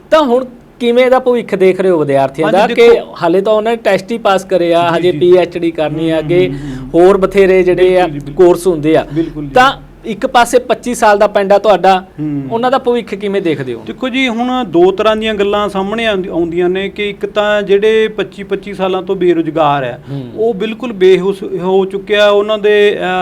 ਤਾਂ ਹੁਣ ਕਿਵੇਂ ਦਾ ਭਵਿੱਖ ਦੇਖ ਰਹੇ ਹੋ ਵਿਦਿਆਰਥੀਆਂ ਦਾ ਕਿ ਹਾਲੇ ਤਾਂ ਉਹਨਾਂ ਨੇ ਟੈਸਟ ਹੀ ਪਾਸ ਕਰੇ ਆ ਹਜੇ ਜੀ। ਪੀ ਐਚ ਡੀ ਕਰਨੀ ਆ ਅੱਗੇ ਹੋਰ ਬਥੇਰੇ ਜਿਹੜੇ ਆ। ਕੋਰਸ ਹੁੰਦੇ ਆ। ਤਾਂ ਇੱਕ ਪਾਸੇ 25 ਸਾਲ ਦਾ ਪਿੰਡ ਆ ਤੁਹਾਡਾ ਹੂੰ। ਉਹਨਾਂ ਦਾ ਭਵਿੱਖ ਕਿਵੇਂ ਦੇਖਦੇ ਹੋ ਦੇਖੋ ਜੀ ਹੁਣ ਦੋ ਤਰ੍ਹਾਂ ਦੀਆਂ ਗੱਲਾਂ ਸਾਹਮਣੇ ਆਉਂਦੀ- ਆਉਂਦੀਆਂ ਨੇ ਕਿ ਇੱਕ ਤਾਂ ਜਿਹੜੇ 25 25 ਸਾਲਾਂ ਤੋਂ ਬੇਰੁਜ਼ਗਾਰ ਹੈ ਹੂੰ। ਉਹ ਬਿਲਕੁਲ ਬੇਹੋਸ਼ ਹੋ ਚੁੱਕਿਆ ਉਹਨਾਂ ਦੇ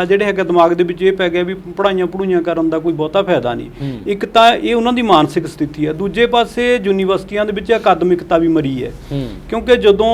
ਜਿਹੜੇ ਹੈਗਾ ਦਿਮਾਗ ਦੇ ਵਿੱਚ ਇਹ ਪੈ ਗਿਆ ਵੀ ਪੜ੍ਹਾਈਆਂ ਪੜੂਈਆਂ ਕਰਨ ਦਾ ਕੋਈ ਬਹੁਤਾ ਫਾਇਦਾ ਨਹੀਂ ਹੂੰ। ਇੱਕ ਤਾਂ ਇਹ ਉਹਨਾਂ ਦੀ ਮਾਨਸਿਕ ਸਥਿਤੀ ਹੈ ਦੂਜੇ ਪਾਸੇ ਯੂਨੀਵਰਸਿਟੀਆਂ ਦੇ ਵਿੱਚ ਅਕਾਦਮਿਕਤਾ ਵੀ ਮਰੀ ਹੈ ਹੂੰ ਕਿਉਂਕਿ ਜਦੋਂ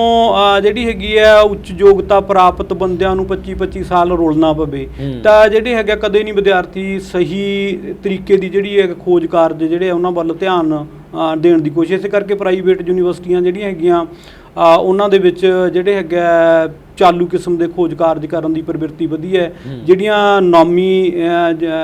ਜਿਹੜੀ ਹੈਗੀ ਆ ਉੱਚ ਯੋਗਤਾ ਪ੍ਰਾਪਤ ਬੰਦਿਆਂ ਨੂੰ 25 25 ਸਾਲ ਰੋਲਣਾ ਪਵੇ ਹੂੰ। ਤਾਂ ਜਿਹੜੇ ਹੈਗਾ ਕਦੇ ਨਹੀਂ ਵਿਦਿਆਰਥੀ ਸਹੀ ਤਰੀਕੇ ਦੀ ਜਿਹੜੀ ਹੈ ਖੋਜ ਕਾਰਜ ਜਿਹੜੇ ਆ ਉਹਨਾਂ ਵੱਲ ਧਿਆਨ ਅਹ, ਦੇਣ ਦੀ ਕੋਸ਼ਿਸ਼ ਇਸ ਕਰਕੇ ਪ੍ਰਾਈਵੇਟ ਯੂਨੀਵਰਸਿਟੀਆਂ ਜਿਹੜੀਆਂ ਹੈਗੀਆਂ ਅਹ, ਉਹਨਾਂ ਦੇ ਵਿੱਚ ਜਿਹੜੇ ਹੈਗਾ ਚਾਲੂ ਕਿਸਮ ਦੇ ਖੋਜ ਕਾਰਜ ਕਰਨ ਦੀ ਪ੍ਰਵਿਰਤੀ ਵਧੀ ਹੈ। ਜਿਹੜੀਆਂ ਨਾਮੀ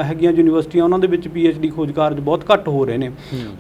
ਹੈਗੀਆਂ ਯੂਨੀਵਰਸਿਟੀਆਂ ਉਹਨਾਂ ਦੇ ਵਿੱਚ ਡੀ ਖੋਜ ਕਾਰਜ ਬਹੁਤ ਘੱਟ ਹੋ ਰਹੇ ਨੇ।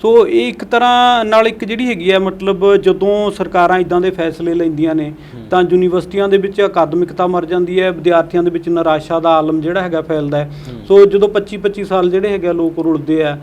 ਸੋ ਇਹ ਇੱਕ ਤਰ੍ਹਾਂ ਨਾਲ ਇੱਕ ਜਿਹੜੀ ਹੈਗੀ ਹੈ ਮਤਲਬ ਜਦੋਂ ਸਰਕਾਰਾਂ ਇਦਾਂ ਦੇ ਫੈਸਲੇ ਲੈਂਦੀਆਂ ਨੇ ਤਾਂ ਯੂਨੀਵਰਸਿਟੀਆਂ ਦੇ ਵਿੱਚ ਅਕਾਦਮਿਕਤਾ ਮਰ ਜਾਂਦੀ ਹੈ ਵਿਦਿਆਰਥੀਆਂ ਦੇ ਵਿੱਚ ਨਿਰਾਸ਼ਾ ਦਾ ਆਲਮ ਜਿਹੜਾ ਹੈਗਾ ਫੈਲਦਾ ਹੈ। ਸੋ ਜਦੋਂ 25 25 ਸਾਲ ਜਿਹੜੇ ਹੈਗੇ ਲੋਕ ਰੁਲਦੇ ਆ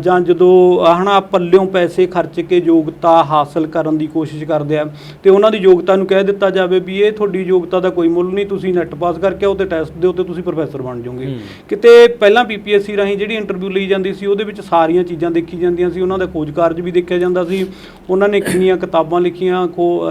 ਜਾਂ। ਜਦੋਂ ਹਨਾ ਪੱਲਿਓਂ ਪੈਸੇ ਖਰਚ ਕੇ ਯੋਗਤਾ ਹਾਸਲ ਕਰਨ ਦੀ ਕੋਸ਼ਿਸ਼ ਕਰਦੇ ਆ ਤੇ ਉਹਨਾਂ ਦੀ ਯੋਗਤਾ ਨੂੰ ਕਹਿ ਦਿੱਤਾ ਜਾਵੇ ਵੀ ਇਹ ਤੁਹਾਡੀ ਯੋਗਤਾ ਦਾ ਕੋਈ ਮੁੱਲ ਨਹੀਂ ਤੁਸੀਂ ਨੈਟ ਪਾਸ ਕਰਕੇ ਆਓ ਤੇ ਟੈਸਟ ਦਿਓ ਤੇ ਤੁਸੀਂ ਪ੍ਰੋਫੈਸਰ ਬਣ ਜਾਓਗੇ। ਕਿਤੇ ਪਹਿਲਾਂ ਪੀਪੀਐਸਸੀ ਰਾਹੀਂ ਜਿਹੜੀ ਇੰਟਰਵਿਊ ਲਈ ਜਾਂਦੀ ਸੀ ਉਹਦੇ ਵਿੱਚ ਸਾਰੀਆਂ ਚੀਜ਼ਾਂ ਦੇਖੀ ਜਾਂਦੀਆਂ ਸੀ ਉਹਨਾਂ ਦਾ ਖੋਜ ਕਾਰਜ ਵੀ ਦੇਖਿਆ ਜਾਂਦਾ ਸੀ। ਉਹਨਾਂ ਨੇ ਕਿੰਨੀਆਂ ਕਿਤਾਬਾਂ ਲਿਖੀਆਂ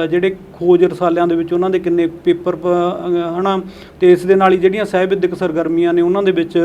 ਜਿਹੜੇ ਖੋਜ ਰਸਾਲਿਆਂ ਦੇ ਵਿੱਚ ਉਹਨਾਂ ਦੇ ਕਿੰਨੇ ਪੇਪਰ ਹਨਾ ਤੇ ਇਸ ਦੇ ਨਾਲ ਹੀ ਜਿਹੜੀਆਂ ਸਹਿ ਵਿਦਿਅਕ ਸਰਗਰਮੀਆਂ ਨੇ ਉਹਨਾਂ ਦੇ ਵਿੱਚ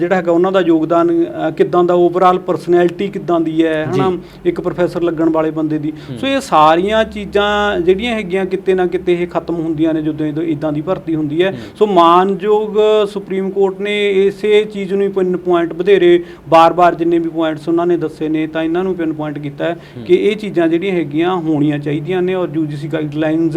ਜਿਹੜਾ ਹੈਗਾ ਉਹਨਾਂ ਦਾ ਯੋਗਦਾਨ ਕਿੱਦਾਂ ਦਾ ਓਵਰਆਲ ਪਰਸਨੈਲਿਟੀ ਕਿੱਦਾਂ ਦੀ ਹੈ ਹਨਾ ਇੱਕ ਪ੍ਰੋਫੈਸਰ ਲੱਗਣ ਵਾਲੇ ਬੰਦੇ ਦੀ। ਸੋ ਇਹ ਸਾਰੀਆਂ ਚੀਜ਼ਾਂ ਜਿਹੜੀਆਂ ਹੈਗੀਆਂ ਕਿਤੇ ਨਾ ਕਿਤੇ ਇਹ ਖਤਮ ਹੁੰਦੀਆਂ ਨੇ ਜਦੋਂ ਇਦਾਂ ਦੀ ਭਰਤੀ ਹੁੰਦੀ ਹੈ। ਸੋ ਮਾਨਯੋਗ ਸੁਪਰੀਮ ਕੋਰਟ ਨੇ ਇਸੇ ਚੀਜ਼ ਨੂੰ ਪਿੰਨ ਪੁਆਇੰਟ ਬਥੇਰੇ ਬਾਰ-ਬਾਰ ਜਿੰਨੇ ਵੀ ਪੁਆਇੰਟਸ ਉਹਨਾਂ ਨੇ ਦੱਸੇ ਨੇ ਤਾਂ ਇਹਨਾਂ ਨੂੰ ਪਿੰਨ ਪੁਆਇੰਟ ਕੀਤਾ ਹੈ ਕਿ ਇਹ ਚੀਜ਼ਾਂ ਜਿਹੜੀਆਂ ਹੈਗੀਆਂ ਹੋਣੀਆਂ ਚਾਹੀਦੀਆਂ ਨੇ ਔਰ ਯੂਜੀਸੀ ਗਾਈਡਲਾਈਨਸ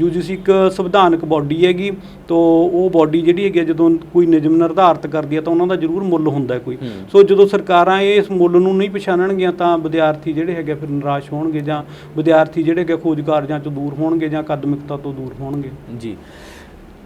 ਯੂਜੀਸੀ ਇੱਕ ਸੰਵਿਧਾਨਕ ਬਾਡੀ ਹੈਗੀ ਤੋਂ ਉਹ ਬਾਡੀ ਜਿਹੜੀ ਹੈਗੀ ਜਦੋਂ ਕੋਈ ਨਿਯਮ ਨਿਰਧਾਰਤ ਕਰਦੀ ਹੈ ਤਾਂ ਉਹਨਾਂ ਦਾ ਜ਼ਰੂਰ ਮੁੱਲ ਹੁੰਦਾ ਕੋਈ। ਸੋ ਜਦੋਂ ਸਰਕਾਰਾਂ ਇਸ ਮੁੱਲ ਨੂੰ ਨਹੀਂ ਪਛਾਣਨਗੀਆਂ ਤਾਂ ਵਿਦਿਆਰਥੀ ਜਿਹੜੇ ਹੈਗੇ ਫਿਰ ਨਿਰਾਸ਼ ਹੋਣਗੇ ਜਾਂ ਵਿਦਿਆਰਥੀ ਜਿਹੜੇ ਹੈਗੇ ਖੋਜ ਕਾਰਜਾਂ ਤੋਂ ਦੂਰ ਹੋਣਗੇ ਜਾਂ ਅਕਾਦਮਿਕਤਾ ਤੋਂ ਦੂਰ ਹੋਣਗੇ। ਜੀ।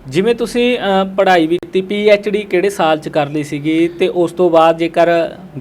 ਜਿਵੇਂ ਤੁਸੀਂ ਪੜ੍ਹਾਈ ਵੀ ਕੀਤੀ ਪੀ ਐਚ ਡੀ ਕਿਹੜੇ ਸਾਲ ਚ ਕਰ ਲਈ ਸੀਗੀ? ਤੇ ਉਸ ਤੋਂ ਬਾਅਦ ਜੇਕਰ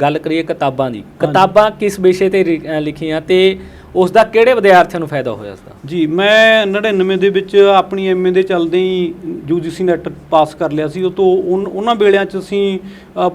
ਗੱਲ ਕਰੀਏ ਕਿਤਾਬਾਂ ਦੀ ਕਿਤਾਬਾਂ ਕਿਸ ਵਿਸ਼ੇ ਤੇ ਲਿਖੀਆਂ ਤੇ ਉਸ ਦਾ ਕਿਹੜੇ ਵਿਦਿਆਰਥੀਆਂ ਨੂੰ ਫਾਇਦਾ ਹੋਇਆ ਉਸ ਦਾ? ਜੀ ਮੈਂ 99 ਦੇ ਵਿੱਚ ਆਪਣੀ ਐਮਏ ਦੇ ਚੱਲਦੇ ਹੀ ਯੂਜੀਸੀ ਨੈਟ ਪਾਸ ਕਰ ਲਿਆ ਸੀ। ਉਹ ਤੋਂ ਉਹਨਾਂ ਵੇਲਿਆਂ 'ਚ ਅਸੀਂ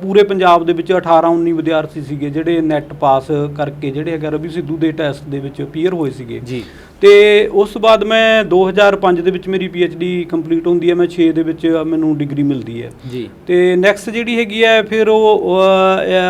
ਪੂਰੇ ਪੰਜਾਬ ਦੇ ਵਿੱਚ 18 19 ਵਿਦਿਆਰਥੀ ਸੀਗੇ ਜਿਹੜੇ ਨੈਟ ਪਾਸ ਕਰਕੇ ਜਿਹੜੇ ਹੈਗਾ ਰਵੀ ਸਿੱਧੂ ਦੇ ਟੈਸਟ ਦੇ ਵਿੱਚ ਪੀਅਰ ਹੋਏ ਸੀਗੇ। ਜੀ। ਤੇ ਉਸ ਤੋਂ ਬਾਅਦ ਮੈਂ 2005 ਦੇ ਵਿੱਚ ਮੇਰੀ ਡੀ ਕੰਪਲੀਟ ਹੁੰਦੀ ਹੈ ਮੈਂ 6 ਦੇ ਵਿੱਚ ਮੈਨੂੰ ਡਿਗਰੀ ਮਿਲਦੀ ਹੈ। ਜੀ। ਤੇ ਨੈਕਸਟ ਜਿਹੜੀ ਹੈਗੀ ਹੈ ਫਿਰ ਉਹ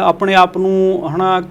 ਆਪਣੇ ਆਪ ਨੂੰ ਹਨਾ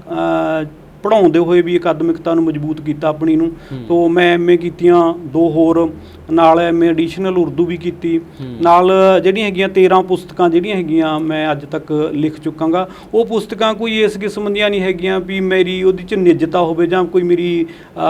ਅਹ, ਪੜ੍ਹਾਉਂਦੇ ਹੋਏ ਵੀ ਅਕਾਦਮਿਕਤਾ ਨੂੰ ਮਜ਼ਬੂਤ ਕੀਤਾ ਆਪਣੀ ਨੂੰ। ਤੋਂ ਮੈਂ ਐਮਏ ਕੀਤੀਆਂ ਦੋ ਹੋਰ ਨਾਲ ਐਮਏ ਐਡੀਸ਼ਨਲ ਉਰਦੂ ਵੀ ਕੀਤੀ। ਨਾਲ ਜਿਹੜੀਆਂ ਹੈਗੀਆਂ 13 ਪੁਸਤਕਾਂ ਜਿਹੜੀਆਂ ਹੈਗੀਆਂ ਮੈਂ ਅੱਜ ਤੱਕ ਲਿਖ ਚੁੱਕਾਂਗਾ ਉਹ ਪੁਸਤਕਾਂ ਕੋਈ ਇਸ ਕਿਸਮ ਦੀਆਂ ਨਹੀਂ ਹੈਗੀਆਂ ਵੀ ਮੇਰੀ ਉਹਦੇ ਚ ਨਿੱਜਤਾ ਹੋਵੇ ਜਾਂ ਕੋਈ ਮੇਰੀ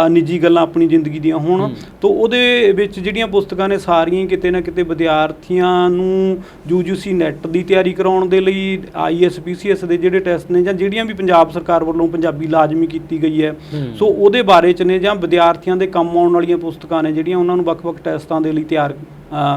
ਨਿੱਜੀ ਗੱਲਾਂ ਆਪਣੀ ਜ਼ਿੰਦਗੀ ਦੀਆਂ ਹੋਣ। ਤੋਂ ਉਹਦੇ ਵਿੱਚ ਜਿਹੜੀਆਂ ਪੁਸਤਕਾਂ ਨੇ ਸਾਰੀਆਂ ਕਿਤੇ ਨਾ ਕਿਤੇ ਵਿਦਿਆਰਥੀਆਂ ਨੂੰ ਯੂਜੀਸੀ ਨੈਟ ਦੀ ਤਿਆਰੀ ਕਰਾਉਣ ਦੇ ਲਈ ਆਈਐਸ ਪੀਸੀਐਸ ਦੇ ਜਿਹੜੇ ਟੈਸਟ ਨੇ ਜਾਂ ਜਿਹੜੀਆਂ ਵੀ ਪੰਜਾਬ ਸਰਕਾਰ ਵੱਲੋਂ ਪੰਜਾਬੀ ਲਾਜ਼ਮੀ ਕੀਤੀ ਗਈ ਹੈ। ਸੋ ਉਹਦੇ ਬਾਰੇ ਚ ਨੇ ਜਾਂ ਵਿਦਿਆਰਥੀਆਂ ਦੇ ਕੰਮ ਆਉਣ ਵਾਲੀਆਂ ਪੁਸਤਕਾਂ ਨੇ ਜਿਹੜੀਆਂ ਉਹਨਾਂ ਨੂੰ ਵੱਖ-ਵੱਖ ਟੈਸਟਾਂ ਦੇ ਲਈ ਤਿਆਰ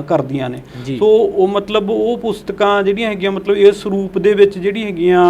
ਕਰਦੀਆਂ ਨੇ। ਸੋ ਉਹ ਮਤਲਬ ਉਹ ਪੁਸਤਕਾਂ ਜਿਹੜੀਆਂ ਹੈਗੀਆਂ ਮਤਲਬ ਇਸ ਰੂਪ ਦੇ ਵਿੱਚ ਜਿਹੜੀ ਹੈਗੀਆਂ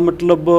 ਮਤਲਬ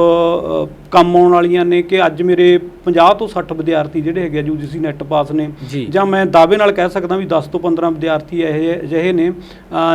ਕੰਮ ਆਉਣ ਵਾਲੀਆਂ ਨੇ ਕਿ ਅੱਜ ਮੇਰੇ 50 ਤੋਂ 60 ਵਿਦਿਆਰਥੀ ਜਿਹੜੇ ਹੈਗੇ ਯੂਜੀਸੀ ਨੈਟ ਪਾਸ ਨੇ ਜੀ। ਮੈਂ ਦਾਅਵੇ ਨਾਲ ਕਹਿ ਸਕਦਾ ਵੀ 10 ਤੋਂ 15 ਵਿਦਿਆਰਥੀ ਇਹ ਅਜਿਹੇ ਨੇ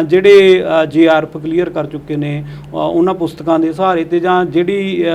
ਜਿਹੜੇ ਜੇਆਰਐਫ ਕਲੀਅਰ ਕਰ ਚੁੱਕੇ ਨੇ ਉਹਨਾਂ ਪੁਸਤਕਾਂ ਦੇ ਸਹਾਰੇ ਤੇ ਜਾਂ ਜਿਹੜੀ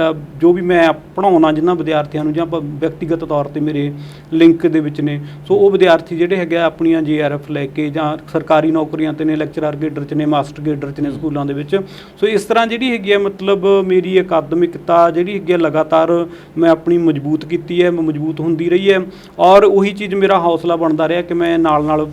ਜੋ ਵੀ ਮੈਂ ਪੜਾਉਣਾ ਜਿਨ੍ਹਾਂ ਵਿਦਿਆਰਥੀਆਂ ਨੂੰ ਜਾਂ ਵਿਅਕਤੀਗਤ ਤੌਰ ਤੇ ਮੇਰੇ ਲਿੰਕ ਦੇ ਵਿੱਚ ਨੇ ਸੋ ਉਹ ਵਿਦਿਆਰਥੀ ਜਿਹੜੇ ਹੈਗੇ ਆ ਆਪਣੀਆਂ ਜੇਆਰਐਫ ਲੈ ਕੇ ਜਾਂ ਸਰਕਾਰੀ ਨੌਕਰੀਆਂ ਤੇ ਨੇ ਲੈਕਚਰਰ ਗੇਡਰ ਚ ਨੇ ਮਾਸਟਰ ਗੇਡਰ ਚ ਨੇ ਸਕੂਲਾਂ ਦੇ ਵਿੱਚ। ਸੋ ਇਸ ਤਰ੍ਹਾਂ ਜਿਹੜੀ ਹੈਗੀ ਆ ਮਤਲਬ ਮੇਰੀ ਅਕਾਦਮਿਕਤਾ ਜਿਹੜੀ ਹੈਗੀ ਆ ਲਗਾਤਾਰ ਮੈਂ ਆਪਣੀ ਮਜ਼ਬੂਤ ਕੀਤੀ ਹੈ ਮਜ਼ਬੂਤ ਹੁੰਦੀ ਰਹੀ ਹੈ। ਔਰ ਉਹੀ ਚੀਜ਼ ਮੇਰਾ ਹੌਸਲਾ ਬਣਦਾ ਰਿਹਾ ਕਿ ਮੈਂ ਨਾਲ ਨਾਲ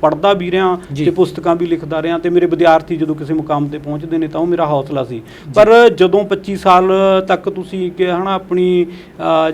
ਪੜਦਾ ਵੀ ਰਿਹਾ। ਤੇ ਪੁਸਤਕਾਂ ਵੀ ਲਿਖਦਾ ਰਿਹਾ ਤੇ ਮੇਰੇ ਵਿਦਿਆਰਥੀ ਜਦੋਂ ਕਿਸੇ ਮੁਕਾਮ ਤੇ ਪਹੁੰਚਦੇ ਨੇ ਤਾਂ ਉਹ ਮੇਰਾ ਹੌਸਲਾ ਸੀ ਪਰ ਜਦੋਂ 25 ਸਾਲ ਤੱਕ ਤੁਸੀਂ ਕਿ ਹਨਾ ਆਪਣੀ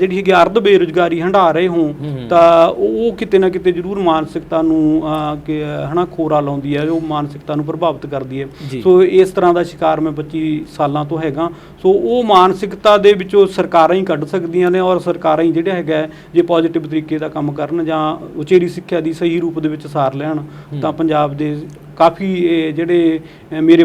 ਜਿਹੜੀ ਹੈਗੀ ਅਰਧ ਬੇਰੁਜ਼ਗਾਰੀ ਹੰਢਾ ਰਹੇ ਹੋ। ਤਾਂ ਉਹ ਕਿਤੇ ਨਾ ਕਿਤੇ ਜ਼ਰੂਰ ਮਾਨਸਿਕਤਾ ਨੂੰ ਕਿ ਹਨਾ ਖੋਰਾ ਲਾਉਂਦੀ ਹੈ ਉਹ ਮਾਨਸਿਕਤਾ ਨੂੰ ਪ੍ਰਭਾਵਿਤ ਕਰਦੀ ਹੈ। ਸੋ ਇਸ ਤਰ੍ਹਾਂ ਦਾ ਸ਼ਿਕਾਰ ਮੈਂ 25 ਸਾਲਾਂ ਤੋਂ ਹੈਗਾ ਸੋ ਉਹ ਮਾਨਸਿਕਤਾ ਦੇ ਵਿੱਚੋਂ ਸਰਕਾਰਾਂ ਹੀ ਕੱਢ ਸਕਦੀਆਂ ਨੇ ਔਰ ਸਰਕਾਰਾਂ ਹੀ ਜਿਹੜਾ ਹੈਗਾ ਜੇ ਪੋਜ਼ਿਟਿਵ ਤਰੀਕੇ ਦਾ ਕੰਮ ਕਰਨ ਜਾਂ ਉਚੇਰੀ ਸਿੱਖਿਆ ਦੀ ਸਹੀ ਰੂਪ ਦੇ ਵਿੱਚ ਸਾਰ ਲੈਣ ਤਾਂ ਪੰਜਾਬ ਦੇ ਕਾਫੀ ਜਿਹੜੇ ਮੇਰੇ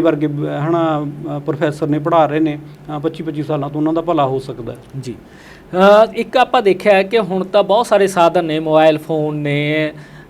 ਵਰਗੇ ਹਨਾ ਪ੍ਰੋਫੈਸਰ ਨੇ ਪੜ੍ਹਾ ਰਹੇ ਨੇ 25 25 ਸਾਲਾਂ ਤੋਂ ਉਹਨਾਂ ਦਾ ਭਲਾ ਹੋ ਸਕਦਾ ਜੀ। ਇੱਕ ਆਪਾਂ ਦੇਖਿਆ ਕਿ ਹੁਣ ਤਾਂ ਬਹੁਤ ਸਾਰੇ ਸਾਧਨ ਨੇ ਮੋਬਾਈਲ ਫੋਨ ਨੇ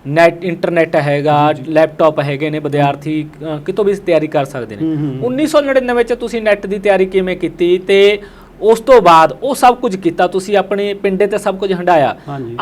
ਨੈਟ ਇੰਟਰਨੈਟ ਹੈਗਾ ਲੈਪਟਾਪ ਹੈਗੇ ਨੇ ਵਿਦਿਆਰਥੀ ਕਿਤੋਂ ਵੀ ਤਿਆਰੀ ਕਰ ਸਕਦੇ ਨੇ। ਹੂੰ, ਹੂੰ। 1999 ਚ ਤੁਸੀਂ ਨੈਟ ਦੀ ਤਿਆਰੀ ਕਿਵੇਂ ਕੀਤੀ? ਤੇ ਉਸ ਤੋਂ ਬਾਅਦ ਉਹ ਸਭ ਕੁਝ ਕੀਤਾ ਤੁਸੀਂ ਆਪਣੇ ਪਿੰਡੇ ਤੇ ਸਭ ਕੁਝ ਹੰਡਾਇਆ।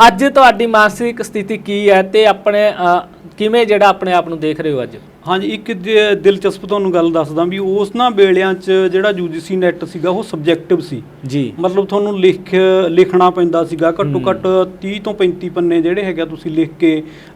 ਅੱਜ ਤੁਹਾਡੀ ਮਾਨਸਿਕ ਸਥਿਤੀ ਕੀ ਹੈ ਤੇ ਆਪਣੇ ਅ, ਕਿਵੇਂ ਜਿਹੜਾ ਆਪਣੇ ਆਪ ਨੂੰ ਦੇਖ ਰਹੇ ਹੋ ਅੱਜ? ਹਾਂਜੀ ਇੱਕ ਦਿਲਚਸਪ ਤੁਹਾਨੂੰ ਗੱਲ ਦੱਸਦਾ ਵੀ ਉਸ ਨਾ ਵੇਲਿਆਂ 'ਚ ਜਿਹੜਾ ਯੂਜੀਸੀ ਨੈਟ ਸੀਗਾ ਉਹ ਸਬਜੈਕਟਿਵ ਸੀ। ਜੀ। ਮਤਲਬ ਤੁਹਾਨੂੰ ਲਿਖ ਲਿਖਣਾ ਪੈਂਦਾ ਸੀਗਾ ਘੱਟੋ ਘੱਟ 30 ਤੋਂ 35 ਪੰਨੇ ਜਿਹੜੇ ਹੈਗਾ ਤੁਸੀਂ ਲਿਖ ਕੇ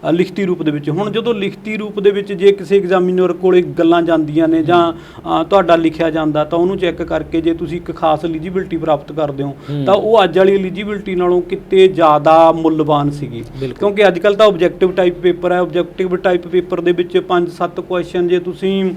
ਅ, ਲਿਖਤੀ ਰੂਪ ਦੇ ਵਿੱਚ। ਹੁਣ ਜਦੋਂ ਲਿਖਤੀ ਰੂਪ ਦੇ ਵਿੱਚ ਜੇ ਕਿਸੇ ਐਗਜ਼ਾਮੀਨਰ ਕੋਲੇ ਗੱਲਾਂ ਜਾਂਦੀਆਂ ਨੇ ਜਾਂ ਅ, ਤੁਹਾਡਾ ਲਿਖਿਆ ਜਾਂਦਾ ਤਾਂ ਉਹਨੂੰ ਚੈੱਕ ਕਰਕੇ ਜੇ ਤੁਸੀਂ ਇੱਕ ਖਾਸ ਐਲੀਜੀਬਿਲਟੀ ਪ੍ਰਾਪਤ ਕਰਦੇ ਹੋ ਹੂੰ। ਤਾਂ ਉਹ ਅੱਜ ਵਾਲੀ ਐਲੀਜੀਬਿਲਟੀ ਨਾਲੋਂ ਕਿਤੇ ਜ਼ਿਆਦਾ ਮੁੱਲਵਾਨ ਸੀਗੀ। ਬਿਲਕੁਲ। ਕਿਉਂਕਿ ਅੱਜ ਕੱਲ ਤਾਂ ਆਬਜੈਕਟਿਵ ਟਾਈਪ ਪੇਪਰ ਹੈ ਆਬਜੈਕਟਿਵ ਟਾਈਪ ਪੇਪਰ ਦੇ ਵਿੱਚ 5-7 ਕੁਐਸਚਨ ਜੇ ਤੁਸੀਂ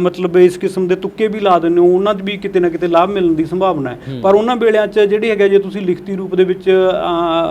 ਮਤਲਬ ਇਸ ਕਿਸਮ ਦੇ ਤੁੱਕੇ ਵੀ ਲਾ ਦਿੰਦੇ ਹੋ ਉਹਨਾਂ 'ਚ ਵੀ ਕਿਤੇ ਨਾ ਕਿਤੇ ਲਾਭ ਮਿਲਣ ਦੀ ਸੰਭਾਵਨਾ ਹੈ। ਪਰ ਉਹਨਾਂ ਵੇਲਿਆਂ 'ਚ ਜਿਹੜੀ ਹੈਗਾ ਜੇ ਤੁਸੀਂ ਲਿਖਤੀ ਰੂਪ ਦੇ ਵਿੱਚ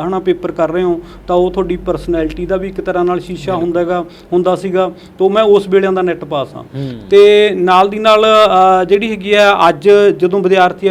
ਹਨਾ ਪੇਪਰ ਕਰ ਰਹੇ ਹੋ ਤਾਂ ਉਹ ਤੁਹਾਡੀ ਪਰਸਨੈਲਿਟੀ ਦਾ ਵੀ ਇੱਕ ਤਰ੍ਹਾਂ ਨਾਲ ਸ਼ੀਸ਼ਾ ਹੁੰਦਾਗਾ ਹੁੰਦਾ ਸੀਗਾ ਤੋਂ ਮੈਂ ਉਸ ਵੇਲਿਆਂ ਦਾ ਨੈਟ ਪਾਸ ਹਾਂ। ਤੇ ਨਾਲ ਦੀ ਨਾਲ ਜਿਹੜੀ ਹੈਗੀ ਆ ਅੱਜ ਜਦੋਂ ਵਿਦਿਆਰਥੀ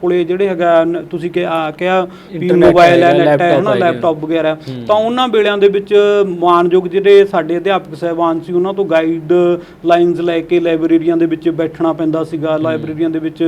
ਕੋਲੇ ਜਿਹੜੇ ਹੈਗਾ ਤੁਸੀਂ ਕਿਹਾ ਵੀ ਮੋਬਾਈਲ ਹੈ ਨੈਟ ਹੈ ਹਨਾ। ਲੈਪਟਾਪ ਵਗੈਰਾ। ਤਾਂ ਉਹਨਾਂ ਵੇਲਿਆਂ ਦੇ ਵਿੱਚ ਮਾਨਯੋਗ ਜਿਹੜੇ ਸਾਡੇ ਅਧਿਆਪਕ ਸਹਿਬਾਨ ਸੀ ਉਹਨਾਂ ਤੋਂ ਗਾਈਡ ਲਾਈਨਸ ਲੈ ਕੇ ਲਾਇਬ੍ਰੇਰੀਆਂ ਦੇ ਵਿੱਚ ਬੈਠਣਾ ਪੈਂਦਾ ਸੀਗਾ। ਲਾਇਬ੍ਰੇਰੀਆਂ ਦੇ ਵਿੱਚ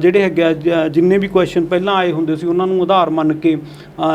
ਜਿਹੜੇ ਹੈਗੇ ਜਿੰਨੇ ਵੀ ਕੁਐਸਚਨ ਪਹਿਲਾਂ ਆਏ ਹੁੰਦੇ ਸੀ ਉਹਨਾਂ ਨੂੰ ਆਧਾਰ ਮੰਨ ਕੇ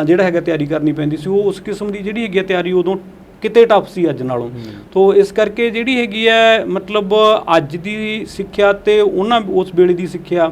ਜਿਹੜਾ ਹੈਗਾ ਤਿਆਰੀ ਕਰਨੀ ਪੈਂਦੀ ਸੀ। ਉਹ ਉਸ ਕਿਸਮ ਦੀ ਜਿਹੜੀ ਹੈਗੀ ਤਿਆਰੀ ਉਦੋਂ ਕਿਤੇ ਟਫ ਸੀ ਅੱਜ ਨਾਲੋਂ। ਤੋਂ ਇਸ ਕਰਕੇ ਜਿਹੜੀ ਹੈਗੀ ਹੈ ਮਤਲਬ ਅੱਜ ਦੀ ਸਿੱਖਿਆ ਤੇ ਉਹਨਾਂ ਉਸ ਵੇਲੇ ਦੀ ਸਿੱਖਿਆ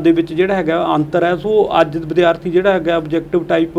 ਦੇ ਵਿੱਚ ਜਿਹੜਾ ਹੈਗਾ ਅੰਤਰ ਹੈ ਸੋ ਅੱਜ ਵਿਦਿਆਰਥੀ ਜਿਹੜਾ ਹੈਗਾ ਆਬਜੈਕਟਿਵ ਟਾਈਪ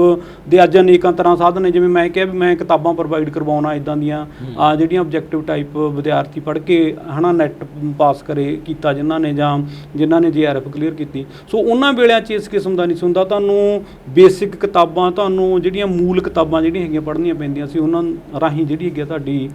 ਦੇ ਅੱਜ ਅਨੇਕਾਂ ਤਰ੍ਹਾਂ ਸਾਧਨ ਨੇ ਜਿਵੇਂ ਮੈਂ ਕਿਹਾ ਵੀ ਮੈਂ ਕਿਤਾਬਾਂ ਪ੍ਰੋਵਾਈਡ ਕਰਵਾਉਣਾ ਇਦਾਂ ਦੀਆਂ ਅ, ਜਿਹੜੀਆਂ ਆਬਜੈਕਟਿਵ ਟਾਈਪ ਵਿਦਿਆਰਥੀ ਪੜ੍ਹ ਕੇ ਹਨਾ ਨੈਟ ਪਾਸ ਕਰੇ ਕੀਤਾ ਜਿਨ੍ਹਾਂ ਨੇ ਜਾਂ ਜਿਨ੍ਹਾਂ ਨੇ ਜੀਆਰਐਫ ਕਲੀਅਰ ਕੀਤੀ। ਸੋ ਉਹਨਾਂ ਵੇਲਿਆਂ 'ਚ ਇਸ ਕਿਸਮ ਦਾ ਨਹੀਂ ਹੁੰਦਾ। ਤੁਹਾਨੂੰ ਬੇਸਿਕ ਕਿਤਾਬਾਂ ਤੁਹਾਨੂੰ ਜਿਹੜੀਆਂ ਮੂਲ ਕਿਤਾਬਾਂ ਜਿਹੜੀਆਂ ਹੈਗੀਆਂ ਪੜ੍ਹਨੀਆਂ ਪੈਂਦੀਆਂ ਸੀ ਉਹਨਾਂ ਰਾਹੀਂ ਜਿਹੜੀ ਹੈਗੀ ਆ ਤੁਹਾਡੀ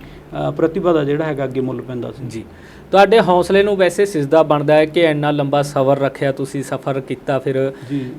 ਪ੍ਰਤਿਭਾ ਦਾ ਜਿਹੜਾ ਹੈਗਾ ਅੱਗੇ ਮੁੱਲ ਪੈਂਦਾ ਸੀ। ਜੀ। ਤੁਹਾਡੇ ਹੌਸਲੇ ਨੂੰ ਵੈਸੇ ਸਿਜਦਾ ਬਣਦਾ ਹੈ ਕਿ ਇੰਨਾ ਲੰਬਾ ਸਫ਼ਰ ਰੱਖਿਆ ਤੁਸੀਂ ਸਫ਼ਰ ਕੀਤਾ ਫਿਰ।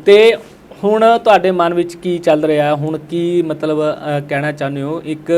ਤੇ ਹੁਣ ਤੁਹਾਡੇ ਮਨ ਵਿੱਚ ਕੀ ਚੱਲ ਰਿਹਾ ਹੁਣ ਕੀ ਮਤਲਬ ਕਹਿਣਾ ਚਾਹੁੰਦੇ ਹੋ? ਇੱਕ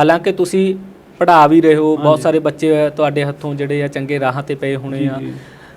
ਹਾਲਾਂਕਿ ਤੁਸੀਂ ਪੜ੍ਹਾ ਵੀ ਰਹੇ ਹੋ ਬਹੁਤ। ਸਾਰੇ ਬੱਚੇ ਤੁਹਾਡੇ ਹੱਥੋਂ ਜਿਹੜੇ ਆ ਚੰਗੇ ਰਾਹਾਂ ਤੇ ਪਏ ਹੋਣੇ ਆ।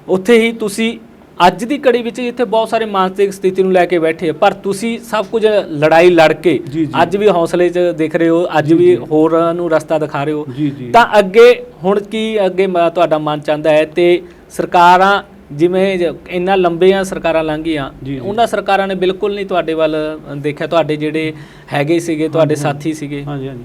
ਉੱਥੇ ਹੀ ਤੁਸੀਂ ਅੱਜ ਦੀ ਕੜੀ ਵਿੱਚ ਇੱਥੇ ਬਹੁਤ ਸਾਰੇ ਮਾਨਸਿਕ ਸਥਿਤੀ ਨੂੰ ਲੈ ਕੇ ਬੈਠੇ ਪਰ ਤੁਸੀਂ ਸਭ ਕੁਝ ਲੜਾਈ ਲੜ ਕੇ। ਅੱਜ ਵੀ ਹੌਸਲੇ 'ਚ ਦਿਖ ਰਹੇ ਹੋ ਅੱਜ ਵੀ। ਹੋਰਾਂ ਨੂੰ ਰਸਤਾ ਦਿਖਾ ਰਹੇ ਹੋ। ਤਾਂ ਅੱਗੇ ਹੁਣ ਕੀ ਅੱਗੇ ਤੁਹਾਡਾ ਮਨ ਚਾਹੁੰਦਾ ਹੈ ਤੇ ਸਰਕਾਰਾਂ ਜਿਵੇਂ ਇੰਨਾ ਲੰਬੀਆਂ ਸਰਕਾਰਾਂ ਲੰਘੀਆਂ। ਉਹਨਾਂ ਸਰਕਾਰਾਂ ਨੇ ਬਿਲਕੁਲ ਨਹੀਂ ਤੁਹਾਡੇ ਵੱਲ ਦੇਖਿਆ। ਤੁਹਾਡੇ ਜਿਹੜੇ ਹੈਗੇ ਸੀਗੇ ਤੁਹਾਡੇ ਸਾਥੀ ਸੀਗੇ। ਹਾਂਜੀ ਹਾਂਜੀ।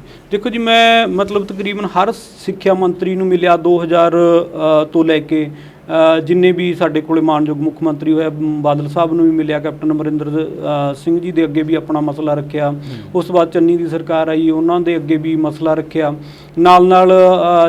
ਦੇਖੋ ਜੀ ਮੈਂ ਮਤਲਬ ਤਕਰੀਬਨ ਹਰ ਸਿੱਖਿਆ ਮੰਤਰੀ ਨੂੰ ਮਿਲਿਆ 2000 ਅ, ਤੋਂ ਲੈ ਕੇ। ਜਿੰਨੇ ਵੀ ਸਾਡੇ ਕੋਲੇ ਮਾਨਯੋਗ ਮੁੱਖ ਮੰਤਰੀ ਹੋਇਆ ਬਾਦਲ ਸਾਹਿਬ ਨੂੰ ਵੀ ਮਿਲਿਆ ਕੈਪਟਨ ਅਮਰਿੰਦਰ ਸਿੰਘ ਜੀ ਦੇ ਅੱਗੇ ਵੀ ਆਪਣਾ ਮਸਲਾ ਰੱਖਿਆ। ਉਸ ਤੋਂ ਬਾਅਦ ਚੰਨੀ ਦੀ ਸਰਕਾਰ ਆਈ ਉਹਨਾਂ ਦੇ ਅੱਗੇ ਵੀ ਮਸਲਾ ਰੱਖਿਆ। ਨਾਲ ਨਾਲ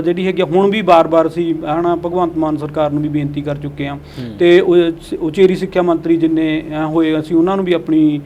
ਜਿਹੜੀ ਹੈਗੀ ਹੁਣ ਵੀ ਬਾਰ-ਬਾਰ ਸੀ ਹਨਾ ਭਗਵੰਤ ਮਾਨ ਸਰਕਾਰ ਨੂੰ ਵੀ ਬੇਨਤੀ ਕਰ ਚੁੱਕੇ ਆ। ਤੇ ਉਚੇਰੀ ਸਿੱਖਿਆ ਮੰਤਰੀ ਜਿੰਨੇ ਹੋਏ ਅਸੀਂ ਉਹਨਾਂ ਨੂੰ ਵੀ ਆਪਣੀ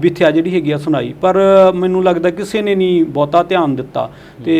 ਵਿਥਿਆ ਜਿਹੜੀ ਹੈਗੀ ਆ ਸੁਣਾਈ ਪਰ ਮੈਨੂੰ ਲੱਗਦਾ ਕਿਸੇ ਨੇ ਨਹੀਂ ਬਹੁਤਾ ਧਿਆਨ ਦਿੱਤਾ ਤੇ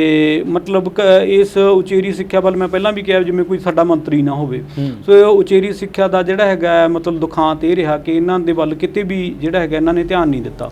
ਮਤਲਬ ਇਸ ਉਚੇਰੀ ਸਿੱਖਿਆ ਵੱਲ ਮੈਂ ਪਹਿਲਾਂ ਵੀ ਕਿਹਾ ਜਿਵੇਂ ਕੋਈ ਸਾਡਾ ਮੰਤਰੀ ਨਾ ਹੋਵੇ। ਸੋ ਇਹ ਉਚੇਰੀ ਸਿੱਖਿਆ ਦਾ ਜਿਹੜਾ ਹੈਗਾ ਮਤਲਬ ਦੁਖਾਂਤ ਇਹ ਰਿਹਾ ਕਿ ਇਹਨਾਂ ਦੇ ਵੱਲ ਕਿਤੇ ਵੀ ਜਿਹੜਾ ਹੈਗਾ ਇਹਨਾਂ ਨੇ ਧਿਆਨ ਨਹੀਂ ਦਿੱਤਾ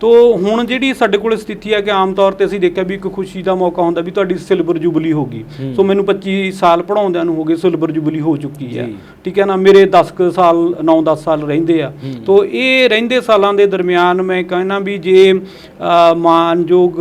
ਤੋ ਹੁਣ ਜਿਹੜੀ ਸਾਡੇ ਕੋਲ ਸਥਿਤੀ ਹੈ ਕਿ ਆਮ ਤੌਰ ਤੇ ਅਸੀਂ ਦੇਖਿਆ ਵੀ ਇੱਕ ਖੁਸ਼ੀ ਦਾ ਮੌਕਾ ਹੁੰਦਾ ਵੀ ਤੁਹਾਡੀ ਸਿਲਵਰ ਜੁਬਲੀ ਹੋ ਗਈ। ਸੋ ਮੈਨੂੰ 25 ਸਾਲ ਪੜਾਉਂਦਿਆਂ ਨੂੰ ਹੋ ਗਏ ਸਿਲਵਰ ਜੁਬਲੀ ਹੋ ਚੁੱਕੀ ਹੈ। ਠੀਕ ਹੈ ਨਾ ਮੇਰੇ 10 ਕੁ ਸਾਲ 9-10 ਸਾਲ ਰਹਿੰਦੇ ਆ। ਤੋ ਇਹ ਰਹਿੰਦੇ ਸਾਲਾਂ ਦੇ ਦਰਮਿਆਨ ਮੈਂ ਕਹਿੰਦਾ ਵੀ ਜੇ ਮਾਨਯੋਗ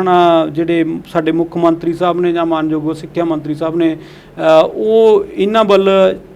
ਹਨਾ ਜਿਹੜੇ ਸਾਡੇ ਮੁੱਖ ਮੰਤਰੀ ਸਾਹਿਬ ਨੇ ਜਾਂ ਮਾਨਯੋਗ ਸਿੱਖਿਆ ਮੰਤਰੀ ਸਾਹਿਬ ਨੇ ਉਹ ਇਹਨਾਂ ਵੱਲ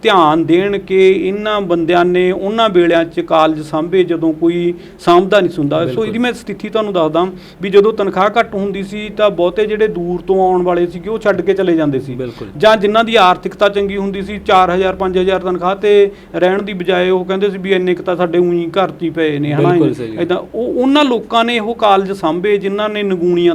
ਧਿਆਨ ਦੇਣ ਕਿ ਇਹਨਾਂ ਬੰਦਿਆਂ ਨੇ ਉਹਨਾਂ ਵੇਲਿਆਂ 'ਚ ਕਾਲਜ ਸਾਂਭੇ ਜਦੋਂ ਕੋਈ ਸਾਂਭਦਾ ਨਹੀਂ ਸੁਣਦਾ ਸੋ। ਇਹਦੀ ਮੈਂ ਸਥਿਤੀ ਤੁਹਾਨੂੰ ਦੱਸਦਾ ਵੀ ਜਦੋਂ ਤਨਖਾਹ ਘੱਟ ਹੁੰਦੀ ਸੀ ਤਾਂ ਬਹੁਤੇ ਜਿਹੜੇ ਦੂਰ ਤੋਂ ਆਉਣ ਵਾਲੇ ਸੀਗੇ ਉਹ ਛੱਡ ਕੇ ਚਲੇ ਜਾਂਦੇ ਸੀ। ਜਾਂ ਜਿਨ੍ਹਾਂ ਦੀ ਆਰਥਿਕਤਾ ਚੰਗੀ ਹੁੰਦੀ ਸੀ 4000 5000 ਤਨਖਾਹ ਤੇ ਰਹਿਣ ਦੀ ਬਜਾਏ ਉਹ ਕਹਿੰਦੇ ਸੀ ਵੀ ਇੰਨੇ ਕੁ ਤਾਂ ਸਾਡੇ ਉਹੀ ਘਰ 'ਚ ਹੀ ਪਏ ਨੇ ਬਿਲਕੁਲ ਸਹੀ। ਇਦਾਂ ਉਹ ਉਹਨਾਂ ਲੋਕਾਂ ਨੇ ਉਹ ਕਾਲਜ ਸਾਂਭੇ ਜਿਨ੍ਹਾਂ ਨੇ ਨਗੂਣੀਆਂ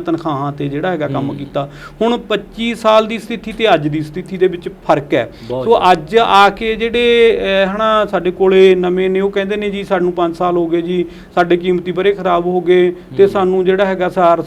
ਤਨਖਾਹਾਂ ਤੇ ਜਿਹੜਾ ਹੈਗਾ ਕੰਮ। ਕੀਤਾ ਹੁਣ 25 ਸਾਲ ਦੀ ਸਥਿਤੀ ਤੇ ਅੱਜ ਦੀ ਸਥਿਤੀ ਦੇ ਵਿੱਚ ਫ਼ਰਕ ਹੈ ਬਹੁਤ ਸੋ ਅੱਜ ਆ ਕੇ ਜਿਹੜੇ ਅਹ, ਹਨਾ ਸਾਡੇ ਕੋਲੇ ਨਵੇਂ ਨੇ ਉਹ ਕਹਿੰਦੇ ਨੇ ਜੀ ਸਾਨੂੰ 5 ਸਾਲ ਹੋ ਗਏ ਜੀ ਸਾਡੇ ਕੀਮਤੀ ਬਰੇ ਖਰਾਬ ਹੋ ਗਏ ਤੇ ਸਾਨੂੰ ਜਿਹੜਾ ਹੈਗਾ ਸਾਰ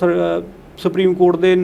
ਸੁਪਰੀਮ ਕੋਰਟ ਦੇ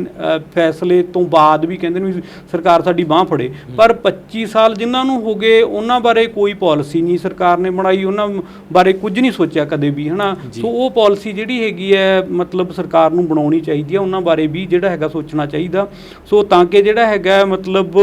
ਫੈਸਲੇ ਤੋਂ ਬਾਅਦ ਵੀ ਕਹਿੰਦੇ ਨੇ ਸਰਕਾਰ ਸਾਡੀ ਬਾਹ ਫੜੇ। ਪਰ 25 ਸਾਲ ਜਿਨ੍ਹਾਂ ਨੂੰ ਹੋ ਗਏ ਉਹਨਾਂ ਬਾਰੇ ਕੋਈ ਪਾਲਿਸੀ ਨਹੀਂ ਸਰਕਾਰ ਨੇ ਬਣਾਈ ਉਹਨਾਂ ਬਾਰੇ ਕੁਝ ਨਹੀਂ ਸੋਚਿਆ ਕਦੇ ਵੀ ਹਨਾ। ਸੋ ਉਹ ਪਾਲਿਸੀ ਜਿਹੜੀ ਹੈਗੀ ਹੈ ਮਤਲਬ ਸਰਕਾਰ ਨੂੰ ਬਣਾਉਣੀ ਚਾਹੀਦੀ ਹੈ ਉਹਨਾਂ ਬਾਰੇ ਵੀ ਜਿਹੜਾ ਹੈਗਾ ਸੋਚਣਾ ਚਾਹੀਦਾ। ਸੋ ਤਾਂ ਕਿ ਜਿਹੜਾ ਹੈਗਾ ਮਤਲਬ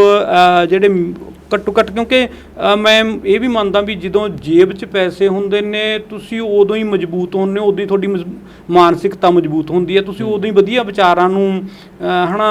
ਜਿਹੜੇ ਘੱਟੋ ਘੱਟ ਕਿਉਂਕਿ ਮੈਂ ਇਹ ਵੀ ਮੰਨਦਾ ਵੀ ਜਦੋਂ ਜੇਬ 'ਚ ਪੈਸੇ ਹੁੰਦੇ ਨੇ ਤੁਸੀਂ ਉਦੋਂ ਹੀ ਮਜ਼ਬੂਤ ਹੁੰਦੇ ਹੋ ਉਦੋਂ ਹੀ ਤੁਹਾਡੀ ਮਾਨਸਿਕਤਾ ਮਜ਼ਬੂਤ ਹੁੰਦੀ ਹੈ ਤੁਸੀਂ ਉਦੋਂ ਹੀ ਵਧੀਆ ਵਿਚਾਰਾਂ ਨੂੰ ਹਨਾ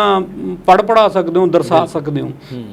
ਪੜ ਪੜਾ ਸਕਦੇ ਹੋ ਦਰਸਾ ਸਕਦੇ ਹੋ। ਹੂੰ।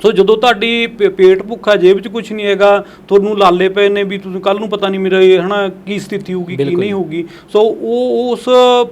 ਸੋ ਜਦੋਂ ਤੁਹਾਡੀ ਪੇ- ਪੇਟ ਭੁੱਖਾ ਜੇਬ 'ਚ ਕੁਝ ਨਹੀਂ ਹੈਗਾ ਤੁਹਾਨੂੰ ਲਾਲੇ ਪਏ ਨੇ ਵੀ ਤੁਸੀਂ ਕੱਲ ਨੂੰ ਪਤਾ ਨਹੀਂ ਮੇਰੇ ਹਨਾ ਕੀ ਸਥਿਤੀ ਹੋਊਗੀ ਕੀ ਬਿਲਕੁਲ। ਨਹੀਂ ਹੋਊਗੀ। ਸੋ ਉਹ ਉਸ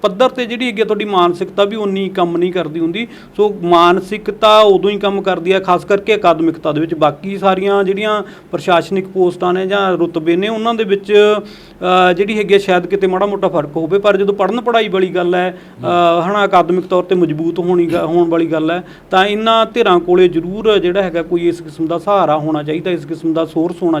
ਪੱਧਰ ਤੇ ਜਿਹੜੀ ਹੈਗੀ ਆ ਤੁਹਾਡੀ ਮਾਨਸਿਕਤਾ ਵੀ ਉਨੀ ਕੰਮ ਨਹੀਂ ਕਰਦੀ ਹੁੰਦੀ। ਸੋ ਮਾਨਸਿਕਤਾ ਉਦੋਂ ਹੀ ਕੰਮ ਕਰਦੀ ਹੈ ਖਾਸ ਕਰਕੇ ਅਕਾਦਮਿਕਤਾ ਦੇ ਵਿੱਚ। ਬਾਕੀ ਸਾਰੀਆਂ ਜਿਹੜੀਆਂ ਪ੍ਰਸ਼ਾਸਨਿਕ ਪੋਸਟਾਂ ਨੇ ਜਾਂ ਰੁਤਬੇ ਨੇ ਉਹਨਾਂ ਦੇ ਵਿੱਚ ਅ, ਜਿਹੜੀ ਹੈਗੀ ਆ ਸ਼ਾਇਦ ਕਿਤੇ ਮਾੜਾ ਮੋਟਾ ਫ਼ਰਕ ਹੋਵੇ ਪਰ ਜਦੋਂ ਪੜ੍ਹਨ ਪੜ੍ਹਾਈ ਵਾਲੀ ਗੱਲ ਹੈ ਅ, ਹਨਾ ਅਕਾਦਮਿਕ ਤੌਰ ਤੇ ਮਜ਼ਬੂਤ ਹੋਣੀ ਗ- ਹੋਣ ਵਾਲੀ ਗੱਲ ਹੈ ਤਾਂ ਇਹਨਾਂ ਧਿਰਾਂ ਕੋਲੇ ਜ਼ਰੂਰ ਜਿਹੜਾ ਹੈਗਾ ਕੋਈ ਇਸ ਕਿਸਮ ਦਾ ਸਹਾਰਾ ਹੋਣਾ ਚਾਹੀਦਾ ਇਸ ਕਿਸਮ ਦਾ ਸੋਰਸ ਹੋਣਾ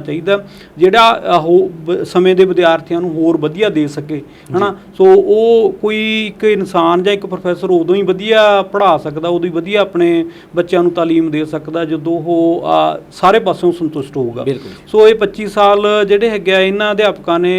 ਚਾਹੀਦਾ ਜਿਹੜਾ ਅ, ਹੋ- ਬ- ਸਮੇਂ ਦੇ ਵਿਦਿਆਰਥੀਆਂ ਨੂੰ ਹੋਰ ਵਧੀਆ ਦੇ ਸਕੇ ਹਨਾ? ਸੋ ਉਹ ਕੋਈ ਇੱਕ ਇਨਸਾਨ ਜਾਂ ਇੱਕ ਪ੍ਰੋਫੈਸਰ ਉਦੋਂ ਹੀ ਵਧੀਆ ਪੜ੍ਹਾ ਸਕਦਾ ਉਦੋਂ ਹੀ ਵਧੀਆ ਆਪਣੇ ਬੱਚਿਆਂ ਨੂੰ ਤਾਲੀਮ ਦੇ ਸਕਦਾ ਜਦੋਂ ਉਹ ਸਾਰੇ ਪਾਸਿਓਂ ਸੰਤੁਸ਼ਟ ਹੋਊਗਾ। ਸੋ ਇਹ 25 ਸਾਲ ਜਿਹੜੇ ਹੈਗੇ ਆ ਇਹਨਾਂ ਅਧਿਆਪਕਾਂ ਨੇ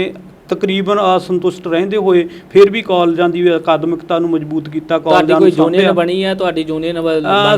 ਤਕਰੀਬਨ ਅਸੰਤੁਸ਼ਟ ਰਹਿੰਦੇ ਹੋਏ ਫਿਰ ਵੀ ਕਾਲਜਾਂ ਦੀ ਅਕਾਦਮਿਕਤਾ ਨੂੰ ਮਜ਼ਬੂਤ ਕੀਤਾ ਕਾਲਜਾਂ ਨੂੰ। ਯੂਨੀਅਨ ਬਣੀ ਹੈ ਤੁਹਾਡੀ ਯੂਨੀਅਨ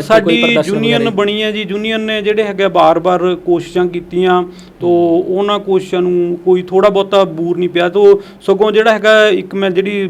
ਸਾਡੀ ਯੂਨੀਅਨ? ਬਣੀ ਹੈ ਜੀ ਯੂਨੀਅਨ ਨੇ ਜਿਹੜੇ ਹੈਗੇ ਬਾਰ-ਬਾਰ ਕੋਸ਼ਿਸ਼ਾਂ ਕੀਤੀਆਂ ਤੋ ਉਹਨਾਂ ਕੋਸ਼ਿਸ਼ਾਂ ਨੂੰ ਕੋਈ ਥੋੜਾ ਬਹੁਤਾ ਬੂਰ ਨਹੀਂ ਪਿਆ ਤੋ ਸਗੋਂ ਜਿਹੜਾ ਹੈਗਾ ਇੱਕ ਮੈਂ ਜਿਹੜੀ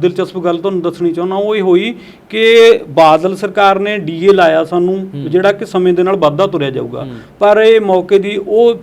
ਦਿਲਚਸਪ ਗੱਲ ਤੁਹਾਨੂੰ ਦੱਸਣੀ ਚਾਹੁੰਦਾ ਉਹ ਇਹ ਹੋਈ ਕਿ ਬਾਦਲ ਸਰਕਾਰ ਨੇ ਡੀਏ ਲਾਇਆ ਸਾਨੂੰ ਜਿਹੜਾ ਕਿ ਸਮੇਂ ਦੇ ਨਾਲ ਵੱਧਦਾ ਤੁਰਿਆ ਜਾਊਗਾ। ਪਰ ਇਹ ਮੌਕੇ ਦੀ ਉਹ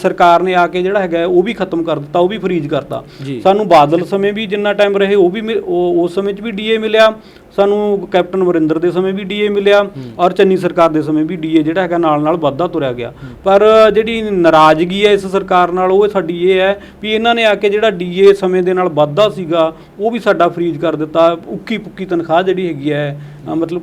ਸਰਕਾਰ ਨੇ ਆ ਕੇ ਜਿਹੜਾ ਹੈਗਾ ਉਹ ਵੀ ਖਤਮ ਕਰ ਦਿੱਤਾ ਉਹ ਵੀ ਫਰੀਜ਼ ਕਰਤਾ। ਸਾਨੂੰ ਬਾਦਲ ਸਮੇਂ ਵੀ ਜਿੰਨਾ ਟਾਈਮ ਰਹੇ ਉਹ ਵੀ ਉਸ ਸਮੇਂ 'ਚ ਵੀ ਡੀਏ ਮਿਲਿਆ ਸਾਨੂੰ ਕੈਪਟਨ ਵਰਿੰਦਰ ਦੇ ਸਮੇਂ ਵੀ ਡੀਏ ਮਿਲਿਆ ਔਰ ਚੰਨੀ ਸਰਕਾਰ ਦੇ ਸਮੇਂ ਵੀ ਡੀਏ ਜਿਹੜਾ ਹੈਗਾ ਨਾਲ ਨਾਲ ਵੱਧਦਾ ਤੁਰਿਆ ਗਿਆ। ਪਰ ਜਿਹੜੀ ਨਾਰਾਜ਼ਗੀ ਹੈ ਇਸ ਸਰਕਾਰ ਨਾਲ ਉਹ ਸਾਡੀ ਇਹ ਹੈ ਵੀ ਇਹਨਾਂ ਨੇ ਆ ਕੇ ਜਿਹੜਾ ਡੀਏ ਸਮੇਂ ਦੇ ਨਾਲ ਵੱਧਦਾ ਸੀਗਾ ਉਹ ਵੀ ਸਾਡਾ ਫਰੀਜ਼ ਕਰ ਦਿੱਤਾ। ਉੱਕੀ ਪੁੱਕੀ ਤਨਖਾਹ ਜਿਹੜੀ ਹੈਗੀ ਹੈ ਮਤਲਬ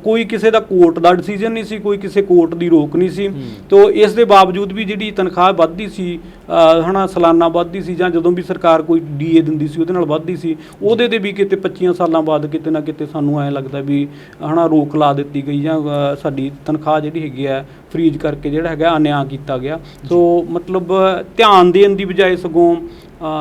ਕੋਈ ਕਿਸੇ ਦਾ ਕੋਰਟ ਦਾ ਡਿਸੀਜਨ ਨਹੀਂ ਸੀ ਕੋਈ ਕਿਸੇ ਕੋਰਟ ਦੀ ਰੋਕ ਨਹੀਂ ਸੀ। ਤੋ ਇਸ ਦੇ ਬਾਵਜੂਦ ਵੀ ਜਿਹੜੀ ਤਨਖਾਹ ਵੱਧਦੀ ਸੀ ਹਨਾ, ਸਾਲਾਨਾ ਵੱਧਦੀ ਸੀ ਜਾਂ ਜਦੋਂ ਵੀ ਸਰਕਾਰ ਕੋਈ ਡੀਏ ਦਿੰਦੀ ਸੀ, ਉਹਦੇ ਨਾਲ ਵੱਧਦੀ ਸੀ, ਉਹਦੇ ਤੇ ਵੀ ਕਿਤੇ 25 ਸਾਲਾਂ ਬਾਅਦ ਕਿਤੇ ਨਾ ਕਿਤੇ ਸਾਨੂੰ ਐ ਲੱਗਦਾ ਵੀ, ਹਨਾ, ਰੋਕ ਲਾ ਦਿੱਤੀ ਗਈ ਜਾਂ ਸਾਡੀ ਤਨਖਾਹ ਜਿਹੜੀ ਹੈਗੀ ਹੈ, ਫਰੀਜ਼ ਕਰਕੇ ਜਿਹੜਾ ਹੈਗਾ, ਅਨਿਆਂ ਕੀਤਾ ਗਿਆ। ਸੋ, ਮਤਲਬ, ਧਿਆਨ ਦੇਣ ਦੀ ਬਜਾਏ ਸਗੋਂ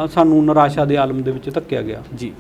ਸਾਨੂੰ ਨਿਰਾਸ਼ਾ ਦੇ ਆਲਮ ਦੇ ਵਿੱਚ ਧੱਕਿਆ ਗਿਆ। ਜੀ।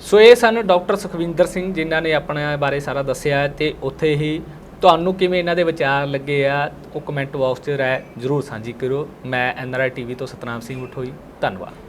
ਸੋ ਇਹ ਸਾਨੂੰ ਡਾਕਟਰ ਸੁਖਵਿੰਦਰ ਸਿੰਘ, ਜਿਨ੍ਹਾਂ ਨੇ ਆਪਣੇ ਬਾਰੇ ਸਾਰਾ ਦੱਸਿਆ ਹੈ ਤੇ ਉੱਥੇ ਹੀ ਤੁਹਾਨੂੰ ਕਿਵੇਂ ਇਹਨਾਂ ਦੇ ਵਿਚਾਰ ਲੱਗੇ ਆ, ਉਹ ਕਮੈਂਟ ਬਾਕਸ 'ਚ ਰਾਏ ਜਰੂਰ ਸਾਂਝੀ ਕਰੋ ਮੈਂ ਐਨਆਰਆਈ ਟੀਵੀ ਤੋਂ ਸਤਨਾਮ ਸਿੰਘ ਉਠੋਈ, ਧੰਨਵਾਦ।